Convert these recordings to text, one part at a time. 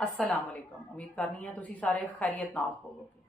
ਅਸਲਾਮ ਉਮੀਦ ਕਰਨੀ ਹੈ ਤੁਸੀਂ ਸਾਰੇ ਖੈਰੀਅਤ ਨਾਲ ਹੋਵੋਗੇ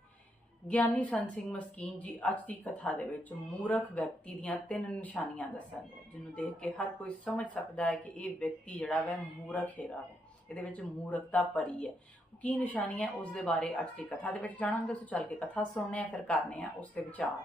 ਗਿਆਨੀ ਸੰਤ ਸਿੰਘ ਮਸਕੀਨ ਜੀ ਅੱਜ ਦੀ ਕਥਾ ਦੇ ਵਿੱਚ ਮੂਰਖ ਵਿਅਕਤੀ ਦੀਆਂ ਤਿੰਨ ਨਿਸ਼ਾਨੀਆਂ ਦੱਸਣਗੇ ਜਿਹਨੂੰ ਦੇਖ ਕੇ ਹਰ ਕੋਈ ਸਮਝ ਸਕਦਾ ਹੈ ਕਿ ਇਹ ਵਿਅਕਤੀ ਜਿਹੜਾ ਵੈ ਮੂਰਖ ਹੈਗਾ ਹੈ ਇਹਦੇ ਵਿੱਚ ਮੂਰਖਤਾ ਭਰੀ ਹੈ ਉਹ ਕੀ ਨਿਸ਼ਾਨੀ ਹੈ ਉਸ ਦੇ ਬਾਰੇ ਅੱਜ ਦੀ ਕਥਾ ਦੇ ਵਿੱਚ ਜਾਣਾਂਗੇ ਸੋ ਚੱਲ ਕੇ ਕਥਾ ਸੁਣਨੇ ਆ ਫਿਰ ਕਰਨੇ ਆ ਉਸ ਤੇ ਵਿਚਾਰ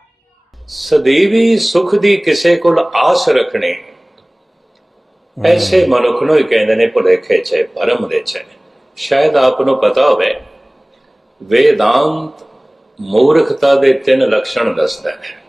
ਸਦੀਵੀ ਸੁਖ ਦੀ ਕਿਸੇ ਕੋਲ ਆਸ ਰੱਖਣੀ ਐਸੇ ਮਨੁੱਖ ਨੂੰ ਹੀ ਕਹਿੰਦੇ ਨੇ ਭੁਲੇਖੇ ਚ ਭਰਮ ਦੇ ਚ ਸ਼ਾਇਦ ਆਪ ਨੂੰ ਪਤਾ ਹੋਵੇ, ਵੇਦਾਂਤ ਮੂਰਖਤਾ ਦੇ ਤਿੰਨ ਲੱਛਣ ਦੱਸਦਾ ਹੈ।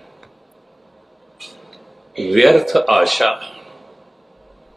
ਵਿਅਰਥ ਆਸ਼ਾ,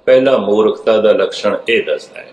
ਪਹਿਲਾ ਮੂਰਖਤਾ ਦਾ ਲੱਛਣ ਇਹ ਦੱਸਦਾ ਹੈ।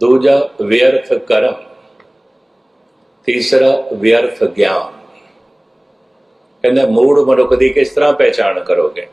ਦੂਜਾ ਵਿਅਰਥ ਕਰਮ, ਤੀਸਰਾ ਵਿਅਰਥ ਗਿਆਨ। ਕਹਿੰਦਾ ਮੂੜ ਮਨੁੱਖ ਦੀ ਕਿਸ ਤਰ੍ਹਾਂ ਪਹਿਚਾਣ ਕਰੋਗੇ?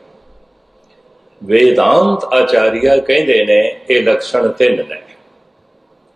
ਵੇਦਾਂਤ ਆਚਾਰੀਆ ਕਹਿੰਦੇ ਨੇ ਇਹ ਲੱਛਣ ਤਿੰਨ ਨੇ।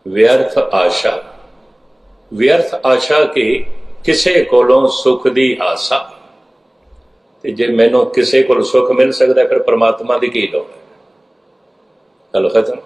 ਵਿਅਰਥ ਆਸ਼ਾ। ਵਿਅਰਥ ਆਸ਼ਾ ਕਿ? ਕਿਸੇ ਕੋਲੋਂ ਸੁਖ ਦੀ ਆਸਾ। ਤੇ ਜੇ ਮੈਨੂੰ ਕਿਸੇ ਕੋਲ ਸੁਖ ਮਿਲ ਸਕਦਾ, ਫਿਰ ਪ੍ਰਮਾਤਮਾ ਦੀ ਕੀ ਲੋੜ ਹੈ? ਗੱਲ ਖਤਮ।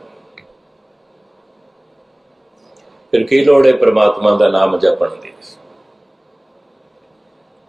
ਫਿਰ ਕੀ ਲੋੜ ਹੈ ਪ੍ਰਮਾਤਮਾ ਦਾ ਨਾਮ ਜਪਣ ਦੀ?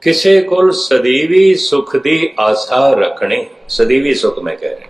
ਕਿਸੇ ਕੋਲ ਸਦੀਵੀ ਸੁਖ ਦੀ ਆਸਾ ਰੱਖਣੀ। ਸਦੀਵੀ ਸੁਖ ਮੈਂ ਕਹਿ ਰਿਹਾ।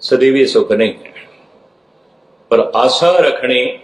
ਸਦੀਵੀ ਸੁਖ ਨਹੀਂ ਹੈ। ਪਰ ਆਸਾ ਰੱਖਣੀ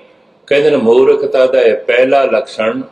ਕਹਿੰਦੇ ਨੇ ਮੂਰਖਤਾ ਦਾ ਇਹ ਪਹਿਲਾ ਲક્ષਣ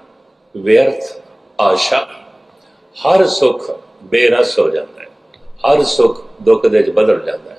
ਵਿਅਰਥ ਆਸ਼ਾ। ਹਰ ਸੁਖ ਬੇਰਸ ਹੋ ਜਾਂਦਾ ਹੈ। ਹਰ ਸੁਖ ਦੁੱਖ ਦੇ ਵਿੱਚ ਬਦਲ ਜਾਂਦਾ ਹੈ।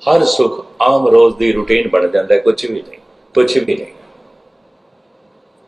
ਹਰ ਸੁਖ ਆਮ ਰੋਜ਼ ਦੀ ਰੁਟੀਨ ਬਣ ਜਾਂਦਾ ਹੈ। ਕੁਝ ਵੀ ਨਹੀਂ ਕੁਝ ਵੀ ਨਹੀਂ।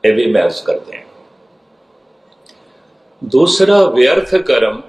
ਇਹ ਵੀ ਮਹਿਸੂਸ ਕਰਦੇ ਹਾਂ। ਦੂਸਰਾ ਵਿਅਰਥ ਕਰਮ,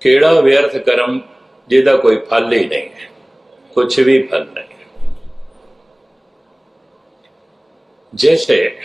ਕਿਹੜਾ ਵਿਅਰਥ ਕਰਮ ਜਿਹਦਾ ਕੋਈ ਫਲ ਹੀ ਨਹੀਂ ਹੈ। ਕੁਝ ਵੀ ਫਲ ਨਹੀਂ। ਜੈਸੇ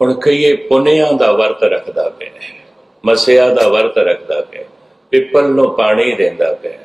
ਹੁਣ ਕਈਏ ਪੁੰਨਿਆਂ ਦਾ ਵਰਤ ਰੱਖਦਾ ਪਿਆ ਮਸਿਆ ਦਾ ਵਰਤ ਰੱਖਦਾ ਪਿਆ ਪਿੱਪਲ ਨੂੰ ਪਾਣੀ ਦਿੰਦਾ ਪਿਆ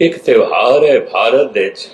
ਇੱਕ ਤਿਉਹਾਰ ਹੈ ਭਾਰਤ ਦੇ ਵਿੱਚ।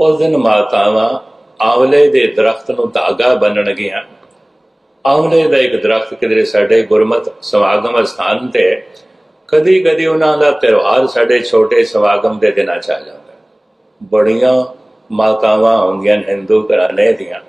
ਉਸ ਦਿਨ ਮਾਤਾਵਾਂ ਆਵਲੇ ਦੇ ਦਰਖਤ ਨੂੰ ਧਾਗਾ ਬੰਨਣਗੀਆਂ। ਆਵਲੇ ਦਾ ਇੱਕ ਦਰਖਤ ਕਿਧਰੇ ਸਾਡੇ ਗੁਰਮਤ ਸਮਾਗਮ ਸਥਾਨ ਤੇ ਕਦੀ ਕਦੀ ਉਹਨਾਂ ਦਾ ਤਿਉਹਾਰ ਸਾਡੇ ਛੋਟੇ ਸਮਾਗਮ ਦੇ ਦਿਨਾਂ ਚ ਆ ਜਾਂਦਾ ਬੜੀਆਂ ਮਾਤਾਵਾਂ ਆਉਂਦੀਆਂ ਨੇ, ਹਿੰਦੂ ਘਰਾਣੇ ਦੀਆਂ।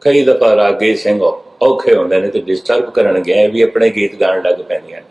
ਕਈ ਦਫਾ ਰਾਗੇ ਸਿੰਘ ਔਖੇ ਹੁੰਦੇ ਨੇ ਤੇ ਡਿਸਟਰਬ ਕਰਨ ਗਏ ਵੀ ਆਪਣੇ ਗੀਤ ਗਾਣ ਲੱਗ ਪੈਂਦੀਆਂ ਨੇ।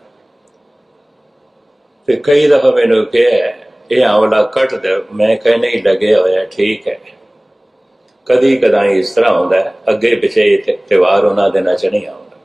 ਤੇ ਕਈ ਦਫਾ ਮੈਨੂੰ ਕਿਹਾ, ਇਹ ਆਵਲਾ ਕੱਟ ਦੇ, ਮੈਂ ਕਹੇ, ਨਹੀਂ ਲੱਗੇ ਹੋਇਆ, ਠੀਕ ਹੈ। ਕਦੀ ਕਦਾਈ ਇਸ ਤਰ੍ਹਾਂ ਹੁੰਦਾ, ਅੱਗੇ ਪਿਛੇ ਇਹ ਤਿਉਹਾਰ ਉਹਨਾਂ ਦਿਨਾਂ ਚ ਨਹੀਂ ਆਉਂਦਾ।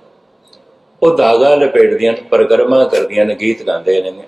ਉਹ ਧਾਗਾ ਲਪੇਟਦੀਆਂ ਨੇ ਪ੍ਰਕਰਮਾ ਕਰਦੀਆਂ ਨੇ, ਗੀਤ ਗਾਉਂਦੇ ਨੇ।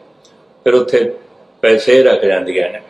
ਫਿਰ ਉੱਥੇ ਪੈਸੇ ਰੱਖ ਜਾਂਦੀਆਂ ਨੇ।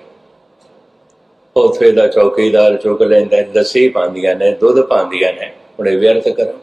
ਉੱਥੇ ਦਾ ਚੌਕੀਦਾਰ ਚੁੱਕ ਲੈਂਦਾ ਲੱਸੀ ਪਾਉਂਦੀਆਂ ਨੇ, ਦੁੱਧ ਪਾਉਂਦੀਆਂ ਨੇ, ਉਹਨੇ ਵਿਅਰਥ ਕਰਮ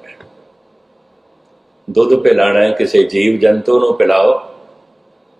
ਦੁੱਧ ਪਿਲਾਣਾ ਕਿਸੇ ਜੀਵ ਜੰਤੂ ਨੂੰ ਪਿਲਾਓ।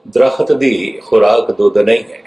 ਦਰਖਤ ਦੀ ਖੁਰਾਕ ਦੁੱਧ ਨਹੀਂ ਹੈ।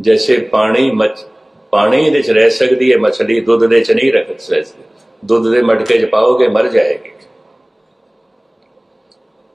ਜੈਸੇ ਪਾਣੀ ਮਚ ਪਾਣੀ ਦੇ ਵਿੱਚ ਰਹਿ ਸਕਦੀ ਹੈ, ਮਛਲੀ ਦੁੱਧ ਦੇ ਵਿੱਚ ਨਹੀਂ ਰਹਿ ਸਕਦੀ। ਦੁੱਧ ਦੇ ਮਟਕੇ 'ਚ ਪਾਓਗੇ, ਮਰ ਜਾਏਗੀ।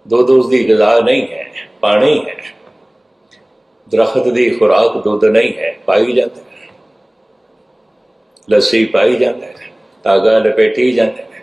ਦੁੱਧ ਉਸ ਦੀ ਗਿਜ਼ਾ ਨਹੀਂ ਹੈ, ਪਾਣੀ ਹੈ। ਦਰਖਤ ਦੀ ਖੁਰਾਕ ਦੁੱਧ ਨਹੀਂ ਹੈ, ਪਾਈ ਜਾਂਦਾ ਹੈ ਲੱਸੀ ਪਾਈ ਜਾਂਦਾ ਹੈ ਤਾਗਾ ਲਪੇਟੀ ਜਾਂਦੇ ਨੇ,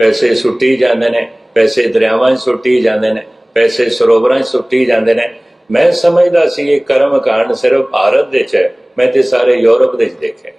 ਪੈਸੇ ਸੁੱਟੀ ਜਾਂਦੇ ਨੇ, ਪੈਸੇ ਦਰਿਆਵਾਂ 'ਚ ਸੁੱਟੀ ਜਾਂਦੇ ਨੇ, ਪੈਸੇ ਸਰੋਵਰਾਂ 'ਚ ਸੁੱਟੀ ਜਾਂਦੇ ਨੇ। ਮੈਂ ਸਮਝਦਾ ਸੀ ਇਹ ਕਰਮ ਕਾਂਡ ਸਿਰਫ ਭਾਰਤ ਦੇ 'ਚ ਹੈ, ਮੈਂ ਤੇ ਸਾਰੇ ਯੂਰਪ ਦੇ 'ਚ ਦੇਖਿਆ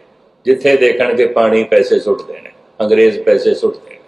ਜਿੱਥੇ ਦੇਖਣ ਦੇਖਣਗੇ ਪਾਣੀ ਪੈਸੇ ਸੁੱਟਦੇ ਨੇ, ਅੰਗਰੇਜ਼ ਪੈਸੇ ਸੁੱਟਦੇ ਨੇ।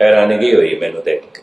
ਹੈਰਾਨਗੀ ਹੋਈ ਮੈਨੂੰ ਦੇਖ ਕੇ।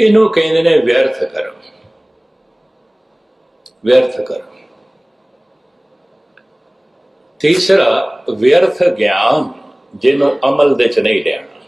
ਇਹਨੂੰ ਕਹਿੰਦੇ ਨੇ ਵਿਅਰਥ ਕਰਮ। ਵਿਅਰਥ ਕਰਮ ਤੀਸਰਾ ਵਿਅਰਥ ਗਿਆਨ ਜਿਹਨੂੰ ਅਮਲ ਦੇ ਚ ਨਹੀਂ ਲੈਣਾ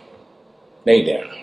ਨਹੀਂ ਲਿਆਣਾ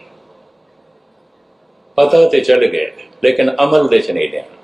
ਪਤਾ ਤੇ ਚੱਲ ਗਏ ਲੇਕਿਨ ਅਮਲ ਦੇ ਚ ਨਹੀਂ ਲੈਣਾ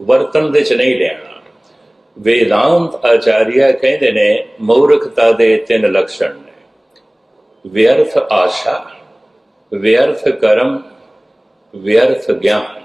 ਵਰਤਨ ਦੇ ਚ ਨਹੀਂ ਲਿਆਣਾ ਵੇਦਾਂਤ ਆਚਾਰੀਆ ਕਹਿੰਦੇ ਨੇ ਮੂਰਖਤਾ ਦੇ ਤਿੰਨ ਲਕਸ਼ਣ ਨੇ ਵਿਅਰਥ ਆਸ਼ਾ ਵਿਅਰਥ ਕਰਮ ਵਿਅਰਥ ਗਿਆਨ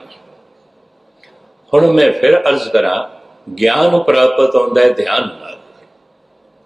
ਹੁਣ ਮੈਂ ਫਿਰ ਅਰਜ਼ ਕਰਾਂ, ਗਿਆਨ ਪ੍ਰਾਪਤ ਹੁੰਦਾ ਹੈ, ਧਿਆਨ ਨਾਲ।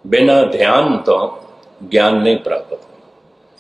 ਬਿਨਾਂ ਧਿਆਨ ਤੋਂ ਗਿਆਨ ਨਹੀਂ ਪ੍ਰਾਪਤ ਹੁੰਦਾ।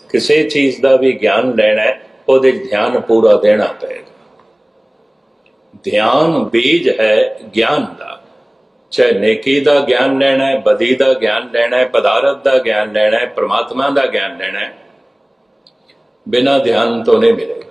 ਕਿਸੇ ਚੀਜ਼ ਦਾ ਵੀ ਗਿਆਨ ਲੈਣਾ ਹੈ, ਉਹਦੇ ਧਿਆਨ ਪੂਰਾ ਦੇਣਾ ਪਏਗਾ। ਧਿਆਨ ਬੀਜ ਹੈ ਗਿਆਨ ਦਾ। ਚਾਹੇ ਨੇਕੀ ਦਾ ਗਿਆਨ ਲੈਣਾ ਹੈ, ਬਦੀ ਦਾ ਗਿਆਨ ਲੈਣਾ ਹੈ, ਪਦਾਰਥ ਦਾ ਗਿਆਨ ਲੈਣਾ ਹੈ, ਪ੍ਰਮਾਤਮਾ ਦਾ ਗਿਆਨ ਲੈਣਾ ਹੈ, ਬਿਨਾਂ ਧਿਆਨ ਤੋਂ ਨਹੀਂ ਮਿਲੇਗਾ।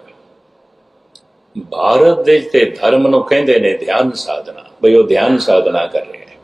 ਭਾਰਤ ਦੇ ਤੇ ਧਰਮ ਨੂੰ ਕਹਿੰਦੇ ਨੇ ਧਿਆਨ ਸਾਧਨਾ ਬਈ ਉਹ ਧਿਆਨ ਸਾਧਨਾ ਕਰ ਰਹੇ ਹੈ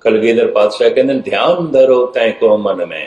ਕਲਗੀਧਰ ਪਾਤਸ਼ਾਹ ਕਹਿੰਦੇ ਨੇ, ਧਿਆਨ ਧਰੋ ਤੈ ਕੋ ਮਨ ਮੈਂ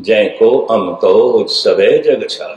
ਜੈ ਕੋ ਅਮ ਸਵੇ ਜਗ ਛਾਰ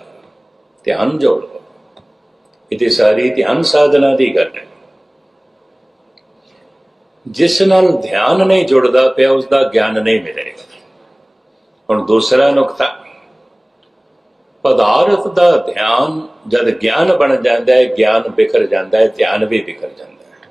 ਧਿਆਨ ਜੋੜੋ ਲਓ। ਇਹ ਸਾਰੀ ਧਿਆਨ ਸਾਧਨਾ ਦੀ ਗੱਲ ਹੈ। ਜਿਸ ਨਾਲ ਧਿਆਨ ਨਹੀਂ ਜੁੜਦਾ ਪਿਆ ਉਸ ਦਾ ਗਿਆਨ ਨਹੀਂ ਮਿਲੇਗਾ ਹੁਣ ਦੂਸਰਾ ਨੁਕਤਾ ਪਦਾਰਥ ਦਾ ਧਿਆਨ ਜਦ ਗਿਆਨ ਬਣ ਜਾਂਦਾ ਹੈ, ਗਿਆਨ ਬਿਖਰ ਜਾਂਦਾ ਹੈ, ਧਿਆਨ ਵੀ ਬਿਖਰ ਜਾਂਦਾ ਹੈ।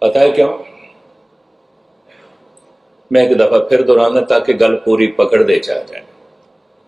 ਪਤਾ ਹੈ ਕਿਉਂ? ਮੈਂ ਇੱਕ ਦਫਾ ਫਿਰ ਦੁਹਰਾਉਂਦਾ ਤਾਂ ਕਿ ਗੱਲ ਪੂਰੀ ਪਕੜ ਦੇ ਚ ਆ ਜਾਏ।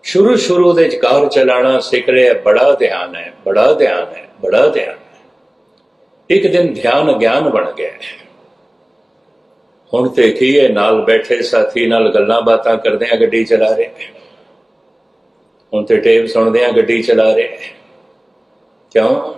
ਸ਼ੁਰੂ ਸ਼ੁਰੂ ਦੇ ਕਾਰ ਚਲਾਣਾ ਸਿੱਖ ਰਿਹਾ ਬੜਾ ਧਿਆਨ ਹੈ, ਬੜਾ ਧਿਆਨ ਹੈ, ਬੜਾ ਧਿਆਨ ਹੈ। ਇੱਕ ਦਿਨ ਧਿਆਨ ਗਿਆਨ ਬਣ ਗਿਆ ਹੈ। ਹੁਣ ਤੇ ਕੀ ਹੈ ਨਾਲ ਬੈਠੇ ਸਾਥੀ ਨਾਲ ਗੱਲਾਂ ਬਾਤਾਂ ਕਰਦੇ ਆ, ਗੱਡੀ ਚਲਾ ਰਹੇ ਹੁਣ ਤੇ ਟੇਪ ਸੁਣਦੇ ਆ, ਗੱਡੀ ਚਲਾ ਰਹੇ ਕਿਉਂ?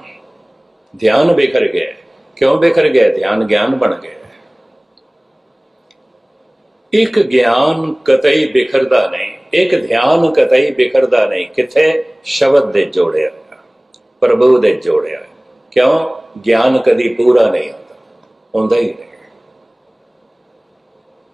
ਧਿਆਨ ਬਿਖਰ ਗਿਆ। ਕਿਉਂ ਬਿਖਰ ਗਿਆ? ਧਿਆਨ ਗਿਆਨ ਬਣ ਗਿਆ। ਇੱਕ ਗਿਆਨ ਕਤਈ ਬਿਖਰਦਾ ਨਹੀਂ, ਇੱਕ ਧਿਆਨ ਕਤਈ ਬਿਖਰਦਾ ਨਹੀਂ, ਕਿੱਥੇ? ਸ਼ਬਦ ਦੇ ਜੋੜਿਆ ਪ੍ਰਭੂ ਦੇ ਜੋੜਿਆ ਕਿਉਂ? ਗਿਆਨ ਕਦੀ ਪੂਰਾ ਨਹੀਂ ਹੁੰਦਾ ਹੁੰਦਾ ਹੀ ਨਹੀਂ।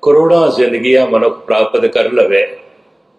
ਕਰੋੜਾਂ ਜ਼ਿੰਦਗੀਆਂ ਮਨੁੱਖ ਪ੍ਰਾਪਤ ਕਰ ਲਵੇ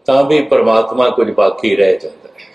ਤਾਂ ਵੀ ਪਰਮਾਤਮਾ ਕੁਝ ਬਾਕੀ ਰਹਿ ਜਾਂਦਾ ਹੈ।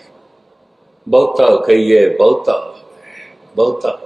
ਬਹੁਤਾ ਕਹੀਏ ਬਹੁਤਾ ਬਹੁਤਾ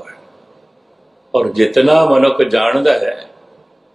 ਔਰ ਜਿਤਨਾ ਮਨੁੱਖ ਜਾਣਦਾ ਹੈ,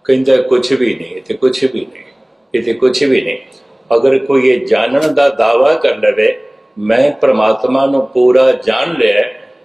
ਕਹਿੰਦਾ ਕੁਝ ਵੀ ਨਹੀਂ, ਇਹ ਤੇ ਕੁਝ ਵੀ ਨਹੀਂ, ਇਹ ਤੇ ਕੁਝ ਵੀ ਨਹੀਂ। ਅਗਰ ਕੋਈ ਇਹ ਜਾਣਨ ਦਾ ਦਾਵਾ ਕਰ ਲਵੇ, ਮੈਂ ਪ੍ਰਮਾਤਮਾ ਨੂੰ ਪੂਰਾ ਜਾਣ ਲਿਆ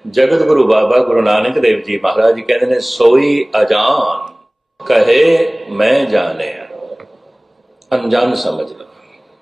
ਜਗਤ ਗੁਰੂ ਬਾਬਾ ਗੁਰੂ ਨਾਨਕ ਦੇਵ ਜੀ ਮਹਾਰਾਜ ਕਹਿੰਦੇ ਨੇ, ਸੋਈ ਅਜਾਨ, ਕਹੇ ਮੈਂ ਜਾਣਿਆ। ਅਣਜਾਣ ਸਮਝ ਲਓ।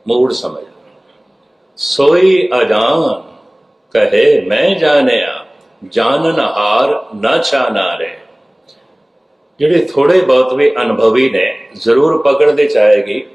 ਮੂੜ ਸਮਝ। ਸੋਈ ਅਜਾਨ, ਕਹੇ, ਮੈਂ ਜਾਣਿਆ, ਜਾਣਨ ਹਾਰ ਨਾ ਛਾਨਾਰੇ। ਜਿਹੜੇ ਥੋੜੇ ਬਹੁਤ ਵੀ ਅਨੁਭਵੀ ਨੇ, ਜ਼ਰੂਰ ਪਕੜਦੇ ਚਾਹੇਗੀ।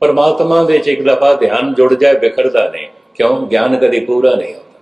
ਪਰਮਾਤਮਾ ਦੇ ਵਿੱਚ ਇੱਕ ਦਫਾ ਧਿਆਨ ਜੁੜ ਜਾਏ ਬਿਖਰਦਾ ਨਹੀਂ। ਕਿਉਂ? ਗਿਆਨ ਕਦੀ ਪੂਰਾ ਨਹੀਂ ਹੁੰਦਾ।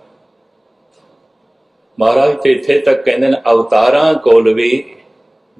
ਮਹਾਰਾਜ ਤੇ ਇੱਥੇ ਤੱਕ ਕਹਿੰਦੇ ਨੇ, ਅਵਤਾਰਾਂ ਕੋਲ ਵੀ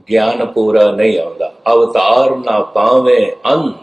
ਗਿਆਨ ਪੂਰਾ ਨਹੀਂ ਆਉਂਦਾ। ਅਵਤਾਰ ਨਾ ਪਾਵੇਂ ਅੰਤ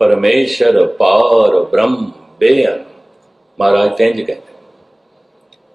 ਪਰਮੇਸ਼ਰ ਪਾਰ ਬ੍ਰਹਮ ਬੇਅੰਤ ਮਹਾਰਾਜ ਤੇਂਜ ਕਹਿੰਦੇ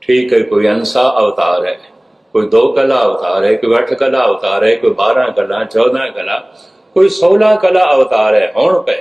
ਠੀਕ ਹੈ, ਕੋਈ ਅੰਸਾ ਅਵਤਾਰ ਹੈ, ਕੋਈ ਦੋ ਕਲਾ ਅਵਤਾਰ ਹੈ, ਕੋਈ ਅੱਠ ਕਲਾ ਅਵਤਾਰ ਹੈ, ਕੋਈ 12 ਕਲਾ 14 ਕਲਾ, ਕੋਈ 16 ਕਲਾ ਅਵਤਾਰ ਹੈ, ਹੁਣ ਪੈ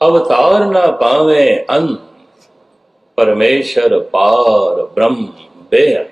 ਅਵਤਾਰ ਨਾ ਪਾਵੇਂ ਅੰਤ ਪਰਮੇਸ਼ਰ ਪਾਰ ਬ੍ਰਹਮ ਬੇਅੰਤ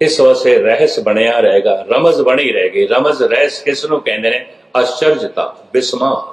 ਇਸ ਵਾਸਤੇ ਰਹਿਸ ਬਣਿਆ ਰਹੇਗਾ, ਰਮਜ਼ ਬਣੀ ਰਹੇਗੀ। ਰਮਜ਼, ਰਹਿਸ ਕਿਸ ਨੂੰ ਕਹਿੰਦੇ ਨੇ? ਅਚਰਜਤਾ ਬਿਸਮਾਤ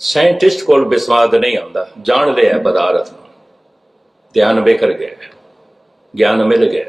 ਸਾਇੰਟਿਸਟ ਕੋਲ ਬਿਸਮਾਤ ਨਹੀਂ ਆਉਂਦਾ, ਜਾਣ ਲਿਆ ਪਦਾਰਥ ਨੂੰ। ਧਿਆਨ ਬਿਖਰ ਗਿਆ ਗਿਆਨ ਮਿਲ ਗਿਆ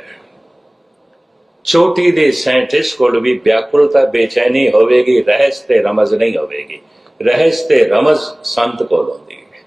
ਛੋਟੀ ਦੇ ਸਾਇੰਟਿਸਟ ਕੋਲ ਵੀ ਵਿਆਕੁਲਤਾ ਬੇਚੈਨੀ ਹੋਵੇਗੀ, ਰਹਿਸ ਤੇ ਰਮਜ਼ ਨਹੀਂ ਹੋਵੇਗੀ। ਰਹਿਸ ਤੇ ਰਮਜ਼ ਸੰਤ ਕੋਲ ਹੁੰਦੀ ਹੈ,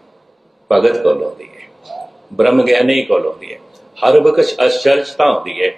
ਭਗਤ ਕੋਲ ਹੁੰਦੀ ਹੈ, ਬ੍ਰਹਮ ਗਿਆਨੀ ਕੋਲ ਹੁੰਦੀ ਹੈ। ਹਰ ਵਕਤ ਅਚਰਜਤਾ ਹੁੰਦੀ ਹੈ।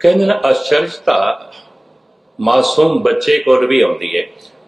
ਕਹਿੰਦੇ ਨਾ ਅਚਰਜਤਾ ਮਾਸੂਮ ਬੱਚੇ ਕੋਲ ਵੀ ਆਉਂਦੀ ਹੈ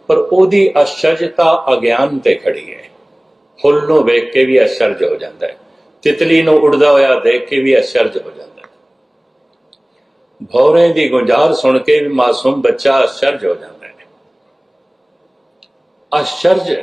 ਪਰ ਉਹਦੀ ਅਚਰਜਤਾ ਅਗਿਆਨ ਤੇ ਖੜੀ ਹੈ ਫੁੱਲ ਨੂੰ ਵੇਖ ਕੇ ਵੀ ਅਚਰਜ ਹੋ ਜਾਂਦਾ ਹੈ ਤਿਤਲੀ ਨੂੰ ਉੜਦਾ ਹੋਇਆ ਦੇਖ ਕੇ ਵੀ ਅਚਰਜ ਹੋ ਜਾਂਦਾ ਹੈ ਭੌਰੇ ਦੀ ਗੁੰਜਾਰ ਸੁਣ ਕੇ ਵੀ ਮਾਸੂਮ ਬੱਚਾ ਅਚਰਜ ਹੋ ਜਾਂਦਾ ਹੈ ਅਚਰਜ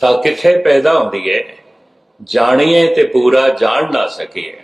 ਤਾਂ ਕਿੱਥੇ ਪੈਦਾ ਹੁੰਦੀ ਹੈ ਜਾਣੀਏ ਤੇ ਪੂਰਾ ਜਾਣ ਨਾ ਸਕੀਏ।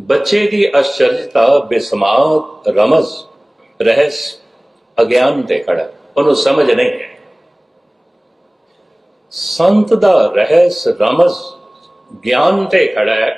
ਬੱਚੇ ਦੀ ਅਚਰਜਤਾ ਬਿਸਮਾਤ, ਰਮਜ਼, ਰਹਿਸ ਅਗਿਆਨ ਤੇ ਖੜਾ ਉਹਨੂੰ ਸਮਝ ਨਹੀਂ ਹੈ ਸੰਤ ਦਾ ਰਹਿਸ ਰਮਜ਼ ਗਿਆਨ ਤੇ ਖੜਾ ਹੈ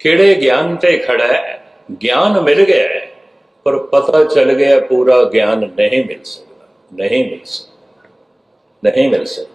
ਕਿਹੜੇ ਗਿਆਨ ਤੇ ਖੜਾ ਹੈ ਗਿਆਨ ਮਿਲ ਗਿਆ ਹੈ, ਪਰ ਪਤਾ ਚੱਲ ਗਿਆ ਪੂਰਾ ਗਿਆਨ ਨਹੀਂ ਮਿਲ ਸਕਦਾ ਨਹੀਂ ਮਿਲ ਸਕਦਾ ਨਹੀਂ ਮਿਲ ਸਕਦਾ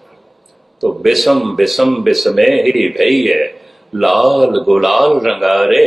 तो बिसम बिसम बिसमे ही भई है लाल गुलाल रंगारे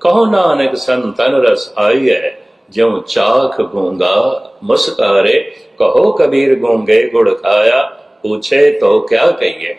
कहो नानक संतन रस आई है ਜਿਉ ਚਾਖ ਗੂੰਗਾ, ਮੁਸਕਾਰੇ, ਕਹੋ ਕਬੀਰ ਗੂੰਗੇ ਗੁੜ ਖਾਇਆ, ਪੁੱਛੇ ਤੋ ਕਿਆ ਕਹੀਏ।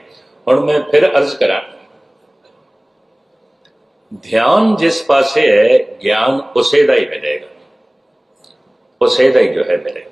ਹੁਣ ਮੈਂ ਫਿਰ ਅਰਜ਼ ਕਰਾਂ, ਧਿਆਨ ਜਿਸ ਪਾਸੇ ਹੈ, ਗਿਆਨ ਉਸੇ ਦਾ ਹੀ ਮਿਲੇਗਾ। ਉਸੇ ਦਾ ਹੀ ਜੋ ਹੈ ਮਿਲੇਗਾ।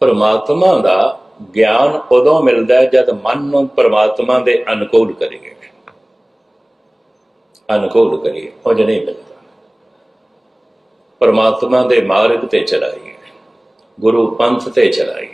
ਪਰਮਾਤਮਾ ਦਾ ਗਿਆਨ ਉਦੋਂ ਮਿਲਦਾ ਜਦ ਮਨ ਨੂੰ ਪਰਮਾਤਮਾ ਦੇ ਅਨੁਕੂਲ ਕਰੀਏ। ਅਨੁਕੂਲ ਕਰੀਏ, ਉਹ ਨਹੀਂ ਮਿਲਦਾ। ਪਰਮਾਤਮਾ ਦੇ ਮਾਰਗ ਤੇ ਚਲਾਈਏ ਗੁਰੂ ਪੰਥ ਤੇ ਚਲਾਈਏ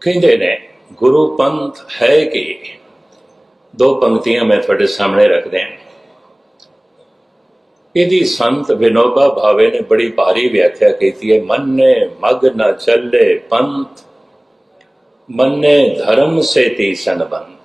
ਕਹਿੰਦੇ ਨੇ, ਗੁਰੂ ਪੰਥ ਹੈ ਕਿ? ਦੋ ਪੰਕਤੀਆਂ ਮੈਂ ਤੁਹਾਡੇ ਸਾਹਮਣੇ ਰੱਖਦੇ ਹਾਂ। ਇਹਦੀ ਸੰਤ ਵਿਨੋਬਾ ਭਾਵੇ ਨੇ ਬੜੀ ਭਾਰੀ ਵਿਆਖਿਆ ਕੀਤੀ ਹੈ, ਮੰਨੇ ਮਗ ਨਾ ਚੱਲੇ ਪੰਥ, ਮੰਨੇ ਧਰਮ ਸੇ ਤੀਸਨ ਬੰਦ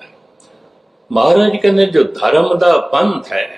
ਮਹਾਰਾਜ ਕਹਿੰਦੇ, ਜੋ ਧਰਮ ਦਾ ਪੰਥ ਹੈ,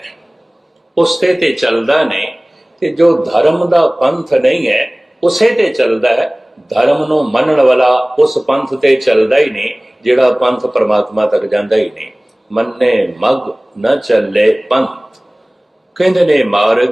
ਉਸ ਤੇ ਤੇ ਚੱਲਦਾ ਨਹੀਂ। ਤੇ ਜੋ ਧਰਮ ਦਾ ਪੰਥ ਨਹੀਂ ਹੈ, ਉਸੇ ਤੇ ਚੱਲਦਾ ਹੈ। ਧਰਮ ਨੂੰ ਮੰਨਣ ਵਾਲਾ ਉਸ ਪੰਥ ਤੇ ਚੱਲਦਾ ਹੀ ਨਹੀਂ, ਜਿਹੜਾ ਪੰਥ ਪਰਮਾਤਮਾ ਤੱਕ ਜਾਂਦਾ ਹੀ ਨਹੀਂ। ਮੰਨੇ ਮਗ ਨ ਚੱਲੇ ਪੰਥ। ਕਹਿੰਦੇ ਨੇ ਮਾਰਗ,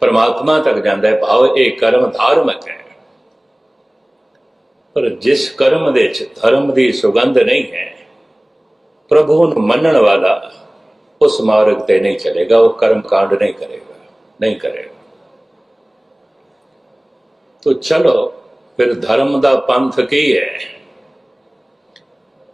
ਪਰਮਾਤਮਾ ਤੱਕ ਜਾਂਦਾ ਹੈ। ਭਾਵ ਇਹ ਕਰਮ ਧਾਰਮਿਕ ਹੈ। ਪਰ ਜਿਸ ਕਰਮ ਦੇ ਵਿੱਚ ਧਰਮ ਦੀ ਸੁਗੰਧ ਨਹੀਂ ਹੈ ਪ੍ਰਭੂ ਨੂੰ ਮੰਨਣ ਵਾਲਾ ਉਸ ਮਾਰਗ ਤੇ ਨਹੀਂ ਚਲੇਗਾ, ਉਹ ਕਰਮ ਕਾਂਡ ਨਹੀਂ ਕਰੇਗਾ ਨਹੀਂ ਕਰੇਗਾ। ਤੋ ਚਲੋ, ਫਿਰ ਧਰਮ ਦਾ ਪੰਥ ਕੀ ਹੈ?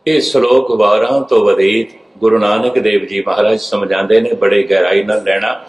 ਇਹ ਸ਼ਲੋਕ 12 ਤੋਂ ਵਧੇਤ ਗੁਰੂ ਨਾਨਕ ਦੇਵ ਜੀ ਮਹਾਰਾਜ ਸਮਝਾਉਂਦੇ ਨੇ, ਬੜੇ ਗਹਿਰਾਈ ਨਾਲ ਲੈਣਾ।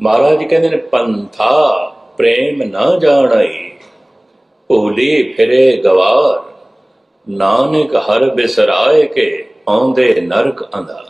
ਮਹਾਰਾਜ ਕਹਿੰਦੇ ਨੇ, ਪੰਥਾ ਪ੍ਰੇਮ ਨਾ ਜਾਣਾਈ, ਭੂਲੀ ਫਿਰੇ ਗਵਾਰ, ਨਾਨਕ ਹਰ ਬਿਸਰਾਏ ਕੇ। ਆਉਂਦੇ ਨਰਕ ਅੰਧਾਰ।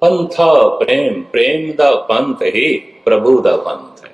ਪੰਥਾ ਪ੍ਰੇਮ ਪ੍ਰੇਮ ਦਾ ਪੰਥ ਹੀ ਪ੍ਰਭੂ ਦਾ ਪੰਥ ਹੈ।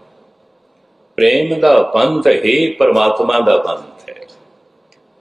ਪ੍ਰੇਮ ਦਾ ਪੰਥ ਹੀ ਪਰਮਾਤਮਾ ਦਾ ਪੰਥ ਹੈ।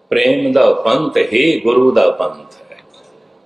ਪ੍ਰੇਮ ਦਾ ਪੰਥ ਹੀ ਗੁਰੂ ਦਾ ਪੰਥ ਹੈ।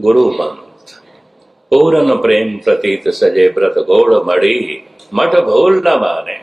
ਗੁਰੂ ਪੰਥ। ਪੂਰਨ ਪ੍ਰੇਮ ਪ੍ਰਤੀਤ ਸਜੇ ਬ੍ਰਤ ਗੋੜ ਮੜੀ, ਮਠ ਭੋਲ ਨਾ ਮਾਨੇ।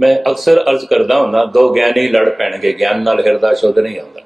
ਮੈਂ ਅਕਸਰ ਅਰਜ਼ ਕਰਦਾ ਹੁੰਦਾ, ਦੋ ਗਿਆਨੀ ਲੜ ਪੈਣਗੇ, ਗਿਆਨ ਨਾਲ ਹਿਰਦਾ ਸ਼ੁੱਧ ਨਹੀਂ ਹੁੰਦਾ।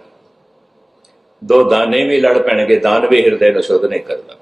ਦੋ ਦਾਨੇ ਵੀ ਲੜ ਪੈਣਗੇ, ਦਾਨ ਵੀ ਹਿਰਦੇ ਨੂੰ ਸ਼ੁੱਧ ਨਹੀਂ ਕਰਦਾ।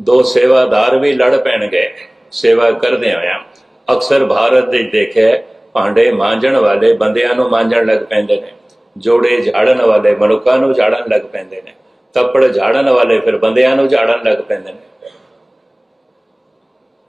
ਦੋ ਸੇਵਾਦਾਰ ਵੀ ਲੜ ਪੈਣਗੇ, ਸੇਵਾ ਕਰਦੇ ਹੋਇਆ। ਅਕਸਰ ਭਾਰਤ ਦੇ ਦੇਖਿਆ, ਭਾਂਡੇ ਮਾਂਜਣ ਵਾਲੇ ਬੰਦਿਆਂ ਨੂੰ ਮਾਂਜਣ ਲੱਗ ਪੈਂਦੇ ਨੇ। ਜੋੜੇ ਝਾੜਨ ਵਾਲੇ ਮਨੁੱਖਾਂ ਨੂੰ ਝਾੜਨ ਲੱਗ ਪੈਂਦੇ ਨੇ। ਕੱਪੜ ਝਾੜਨ ਵਾਲੇ ਫਿਰ ਬੰਦਿਆਂ ਨੂੰ ਝਾੜਨ ਲੱਗ ਪੈਂਦੇ ਨੇ।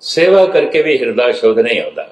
ਸੇਵਾ ਕਰਕੇ ਵੀ ਹਿਰਦਾ ਸ਼ੁੱਧ ਨਹੀਂ ਹੁੰਦਾ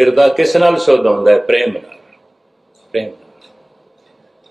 ਹਿਰਦਾ ਕਿਸ ਨਾਲ ਸ਼ੁੱਧ ਹੁੰਦਾ ਹੈ? ਪ੍ਰੇਮ ਨਾਲ। ਪ੍ਰੇਮ ਨਾਲ।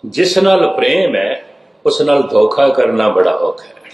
ਜਿਸ ਨਾਲ ਪ੍ਰੇਮ ਹੈ, ਉਸ ਨਾਲ ਧੋਖਾ ਕਰਨਾ ਬੜਾ ਔਖਾ ਹੈ।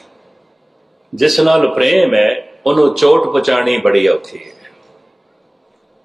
ਜਿਸ ਨਾਲ ਪ੍ਰੇਮ ਹੈ, ਉਹਨੂੰ ਚੋਟ ਪਹੁੰਚਾਣੀ ਬੜੀ ਔਖੀ ਹੈ।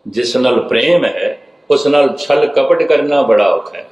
ਜਿਸ ਨਾਲ ਪ੍ਰੇਮ ਹੈ, ਉਸ ਨਾਲ ਛਲ ਕਪਟ ਕਰਨਾ ਬੜਾ ਔਖਾ ਹੈ।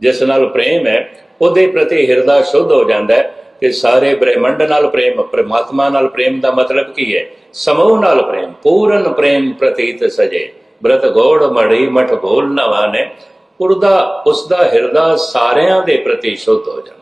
ਜਿਸ ਨਾਲ ਪ੍ਰੇਮ ਹੈ, ਉਹਦੇ ਪ੍ਰਤੀ ਹਿਰਦਾ ਸ਼ੁੱਧ ਹੋ ਜਾਂਦਾ ਹੈ ਕਿ ਸਾਰੇ ਬ੍ਰਹਿਮੰਡ ਨਾਲ ਪ੍ਰੇਮ, ਪ੍ਰਮਾਤਮਾ ਨਾਲ ਪ੍ਰੇਮ ਦਾ ਮਤਲਬ ਕੀ ਹੈ? ਸਮੂਹ ਨਾਲ ਪ੍ਰੇਮ, ਪੂਰਨ ਪ੍ਰੇਮ ਪ੍ਰਤੀਤ ਸਜੇ। ਬ੍ਰਤ ਗੋੜ ਮੜੀ ਮਠ ਭੋਲ ਨਵਾਨੇ ਉਰਦਾ ਉਸ ਦਾ ਹਿਰਦਾ ਸਾਰਿਆਂ ਦੇ ਪ੍ਰਤੀ ਸ਼ੁੱਧ ਹੋ ਜਾਂਦਾ।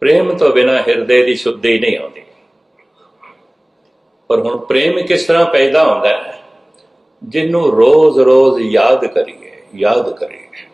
ਪ੍ਰੇਮ ਤੋਂ ਬਿਨਾ ਹਿਰਦੇ ਦੀ ਸ਼ੁੱਧੀ ਨਹੀਂ ਆਉਂਦੀ। ਪਰ ਹੁਣ ਪ੍ਰੇਮ ਕਿਸ ਤਰ੍ਹਾਂ ਪੈਦਾ ਹੁੰਦਾ ਹੈ? ਜਿਹਨੂੰ ਰੋਜ਼-ਰੋਜ਼ ਯਾਦ ਕਰੀਏ ਯਾਦ ਕਰੀਏ।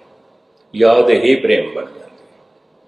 ਯਾਦ ਹੀ ਪ੍ਰੇਮ ਬਣ ਜਾਂਦੀ।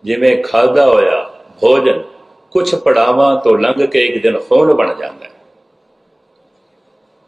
ਜਿਵੇਂ ਖਾਦਾ ਹੋਇਆ ਭੋਜਨ ਕੁਝ ਪੜਾਵਾਂ ਤੋਂ ਲੰਘ ਕੇ ਇੱਕ ਦਿਨ ਖੂਨ ਬਣ ਜਾਂਦਾ ਹੈ।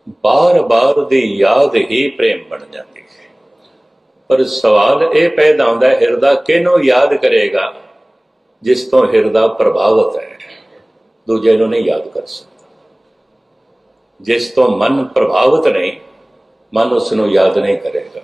ਬਾਰ-ਬਾਰ ਦੀ ਯਾਦ ਹੀ ਪ੍ਰੇਮ ਬਣ ਜਾਂਦੀ। ਪਰ ਸਵਾਲ ਇਹ ਪੈਦਾ ਹੁੰਦਾ ਹੈ, ਹਿਰਦਾ ਕਿਹਨੂੰ ਯਾਦ ਕਰੇਗਾ, ਜਿਸ ਤੋਂ ਹਿਰਦਾ ਪ੍ਰਭਾਵਿਤ ਹੈ। ਦੂਜੇ ਨੂੰ ਨਹੀਂ ਯਾਦ ਕਰ ਸਕਦਾ। ਜਿਸ ਤੋਂ ਮਨ ਪ੍ਰਭਾਵਿਤ ਨਹੀਂ, ਮਨ ਉਸ ਨੂੰ ਯਾਦ ਨਹੀਂ ਕਰੇਗਾ।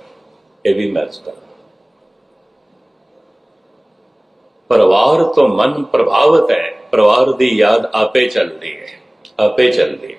ਇਹ ਵੀ ਮੈਂ ਕਰਾਂ ਪਰਿਵਾਰ ਤੋਂ ਮਨ ਪ੍ਰਭਾਵਿਤ ਹੈ, ਪਰਿਵਾਰ ਦੀ ਯਾਦ ਆਪੇ ਚੱਲਦੀ ਹੈ, ਆਪੇ ਚੱਲਦੀ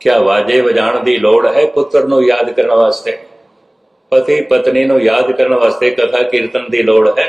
ਕਿਆ ਵਾਜੇ ਵਜਾਣ ਦੀ ਲੋੜ ਹੈ ਪੁੱਤਰ ਨੂੰ ਯਾਦ ਕਰਨ ਵਾਸਤੇ? ਪਤੀ ਪਤਨੀ ਨੂੰ ਯਾਦ ਕਰਨ ਵਾਸਤੇ ਕਥਾ ਕੀਰਤਨ ਦੀ ਲੋੜ ਹੈ।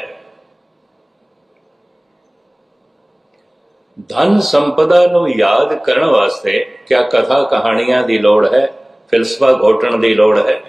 ਧਨ ਸੰਪਦਾ ਨੂੰ ਯਾਦ ਕਰਨ ਵਾਸਤੇ ਕਿਆ ਕਥਾ ਕਹਾਣੀਆਂ ਦੀ ਲੋੜ ਹੈ, ਫਿਲਸਫਾ ਘੋਟਣ ਦੀ ਲੋੜ ਹੈ?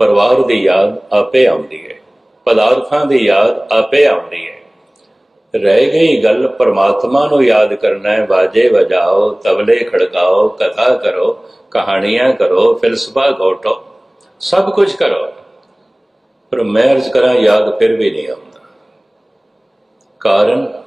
ਪਰਿਵਾਰ ਦੀ ਯਾਦ ਆਪੇ ਆਉਂਦੀ ਹੈ, ਪਦਾਰਥਾਂ ਦੀ ਯਾਦ ਆਪੇ ਆਉਂਦੀ ਹੈ। ਰਹਿ ਗਈ ਗੱਲ ਪਰਮਾਤਮਾ ਨੂੰ ਯਾਦ ਕਰਨਾ ਹੈ ਬਾਜੇ ਵਜਾਓ, ਤਬਲੇ ਖੜਕਾਓ, ਕਥਾ ਕਰੋ, ਕਹਾਣੀਆਂ ਕਰੋ, ਫਿਲਸਫਾ ਘੋਟੋ। ਸਭ ਕੁਝ ਕਰੋ, ਪਰ ਮੈਂ ਅਰਜ਼ ਕਰਾਂ ਯਾਦ ਫਿਰ ਵੀ ਨਹੀਂ ਆਉਂਦਾ। ਕਾਰਨ,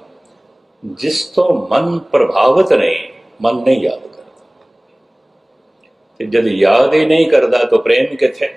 ਜਿਸ ਤੋਂ ਮਨ ਪ੍ਰਭਾਵਿਤ ਨਹੀਂ, ਮਨ ਨਹੀਂ ਯਾਦ ਕਰਦਾ। ਤੇ ਜਦ ਯਾਦ ਹੀ ਨਹੀਂ ਕਰਦਾ, ਤਾਂ ਪ੍ਰੇਮ ਕਿੱਥੇ?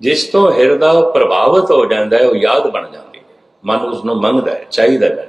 ਜਿਸ ਤੋਂ ਹਿਰਦਾ ਪ੍ਰਭਾਵਿਤ ਹੋ ਜਾਂਦਾ ਹੈ, ਉਹ ਯਾਦ ਬਣ ਜਾਂਦੀ ਹੈ। ਮਨ ਉਸ ਨੂੰ ਮੰਗਦਾ ਹੈ, ਚਾਹੀਦਾ ਹੈ,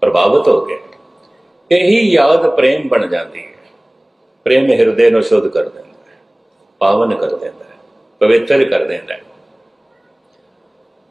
ਪ੍ਰਭਾਵਿਤ ਹੋ ਗਿਆ। ਇਹੀ ਯਾਦ ਪ੍ਰੇਮ ਬਣ ਜਾਂਦੀ ਹੈ। ਪ੍ਰੇਮ ਹਿਰਦੇ ਨੂੰ ਸ਼ੁੱਧ ਕਰਦਾ ਹੈ। ਪਾਵਨ ਕਰ ਦਿੰਦਾ ਹੈ, ਪਵਿੱਤਰ ਕਰ ਦਿੰਦਾ ਹੈ।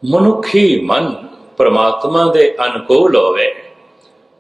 ਮਨੁੱਖੀ ਮਨ ਪ੍ਰਮਾਤਮਾ ਦੇ ਅਨੁਕੂਲ ਹੋਵੇ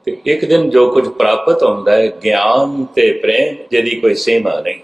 ਤੇ ਇੱਕ ਦਿਨ ਜੋ ਕੁਝ ਪ੍ਰਾਪਤ ਹੁੰਦਾ ਹੈ, ਗਿਆਨ ਤੇ ਪ੍ਰੇਮ, ਜਿਹਦੀ ਕੋਈ ਸੀਮਾ ਨਹੀਂ,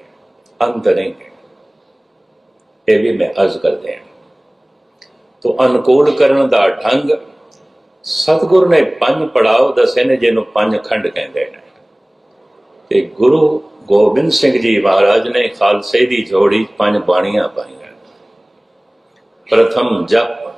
ਅੰਤ ਨਹੀਂ ਇਹ ਵੀ ਮੈਂ ਅਰਜ਼ ਕਰਦੇ ਹਾਂ। ਤੋਂ ਅਨੁਕੂਲ ਕਰਨ ਦਾ ਢੰਗ ਸਤਿਗੁਰ ਨੇ ਪੰਜ ਪੜਾਅ ਦੱਸੇ ਨੇ, ਜਿਹਨੂੰ ਪੰਜ ਖੰਡ ਕਹਿੰਦੇ ਨੇ। ਤੇ ਗੁਰੂ ਗੋਬਿੰਦ ਸਿੰਘ ਜੀ ਮਹਾਰਾਜ ਨੇ ਖਾਲਸੇ ਦੀ ਜੋੜੀ ਪੰਜ ਬਾਣੀਆਂ ਪਾਈਆਂ। ਪ੍ਰਥਮ ਜਪ।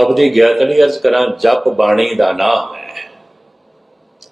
ਅਬਦੀ ਗਿਆਤਲੀ ਅਰਜ਼ ਕਰਾਂ, ਜਪ ਬਾਣੀ ਦਾ ਨਾਮ ਹੈ।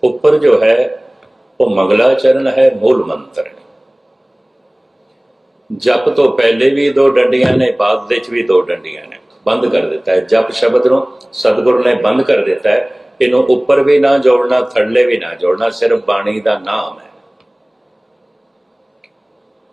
ਉੱਪਰ ਜੋ ਹੈ, ਉਹ ਮੰਗਲਾਚਰਨ ਹੈ, ਮੂਲ ਮੰਤਰ। ਜਪ ਤੋਂ ਪਹਿਲੇ ਵੀ ਦੋ ਡੰਡੀਆਂ ਨੇ, ਬਾਅਦ ਵਿੱਚ ਵੀ ਦੋ ਡੰਡੀਆਂ ਨੇ। ਬੰਦ ਕਰ ਦਿੱਤਾ ਹੈ। ਜਪ ਸ਼ਬਦ ਨੂੰ ਸਤਿਗੁਰ ਨੇ ਬੰਦ ਕਰ ਦਿੱਤਾ ਹੈ। ਇਹਨੂੰ ਉੱਪਰ ਵੀ ਨਾ ਜੋੜਨਾ, ਥੱਲੇ ਵੀ ਨਾ ਜੋੜਨਾ, ਸਿਰਫ ਬਾਣੀ ਦਾ ਨਾਮ ਹੈ।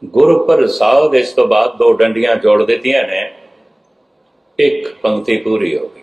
ਗੁਰ ਪ੍ਰਸਾਦ ਇਸ ਤੋਂ ਬਾਅਦ ਦੋ ਡੰਡੀਆਂ ਜੋੜ ਦਿੱਤੀਆਂ ਨੇ। ਇੱਕ ਪੰਕਤੀ ਪੂਰੀ ਹੋ ਗਈ।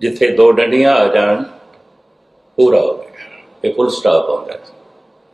ਜਿੱਥੇ ਦੋ ਡੰਡੀਆਂ ਆ ਜਾਣ, ਪੂਰਾ ਹੋ ਗਿਆ। ਇਹ ਫੁੱਲ ਸਟਾਪ ਹੋ ਗਿਆ।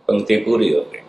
ਪੰਕਤੀ ਪੂਰੀ ਹੋ ਗਈ।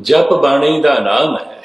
ਜਪ ਬਾਣੀ ਦਾ ਨਾਮ ਹੈ।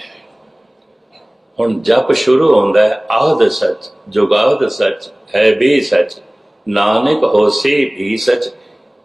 ਹੁਣ ਜਪ ਸ਼ੁਰੂ ਹੁੰਦਾ ਹੈ, ਆਦ ਸੱਚ ਜੁਗਾਦ ਸੱਚ, ਹੈ ਵੀ ਸੱਚ, ਨਾਨਕ ਹੋਸੀ ਵੀ ਸੱਚ।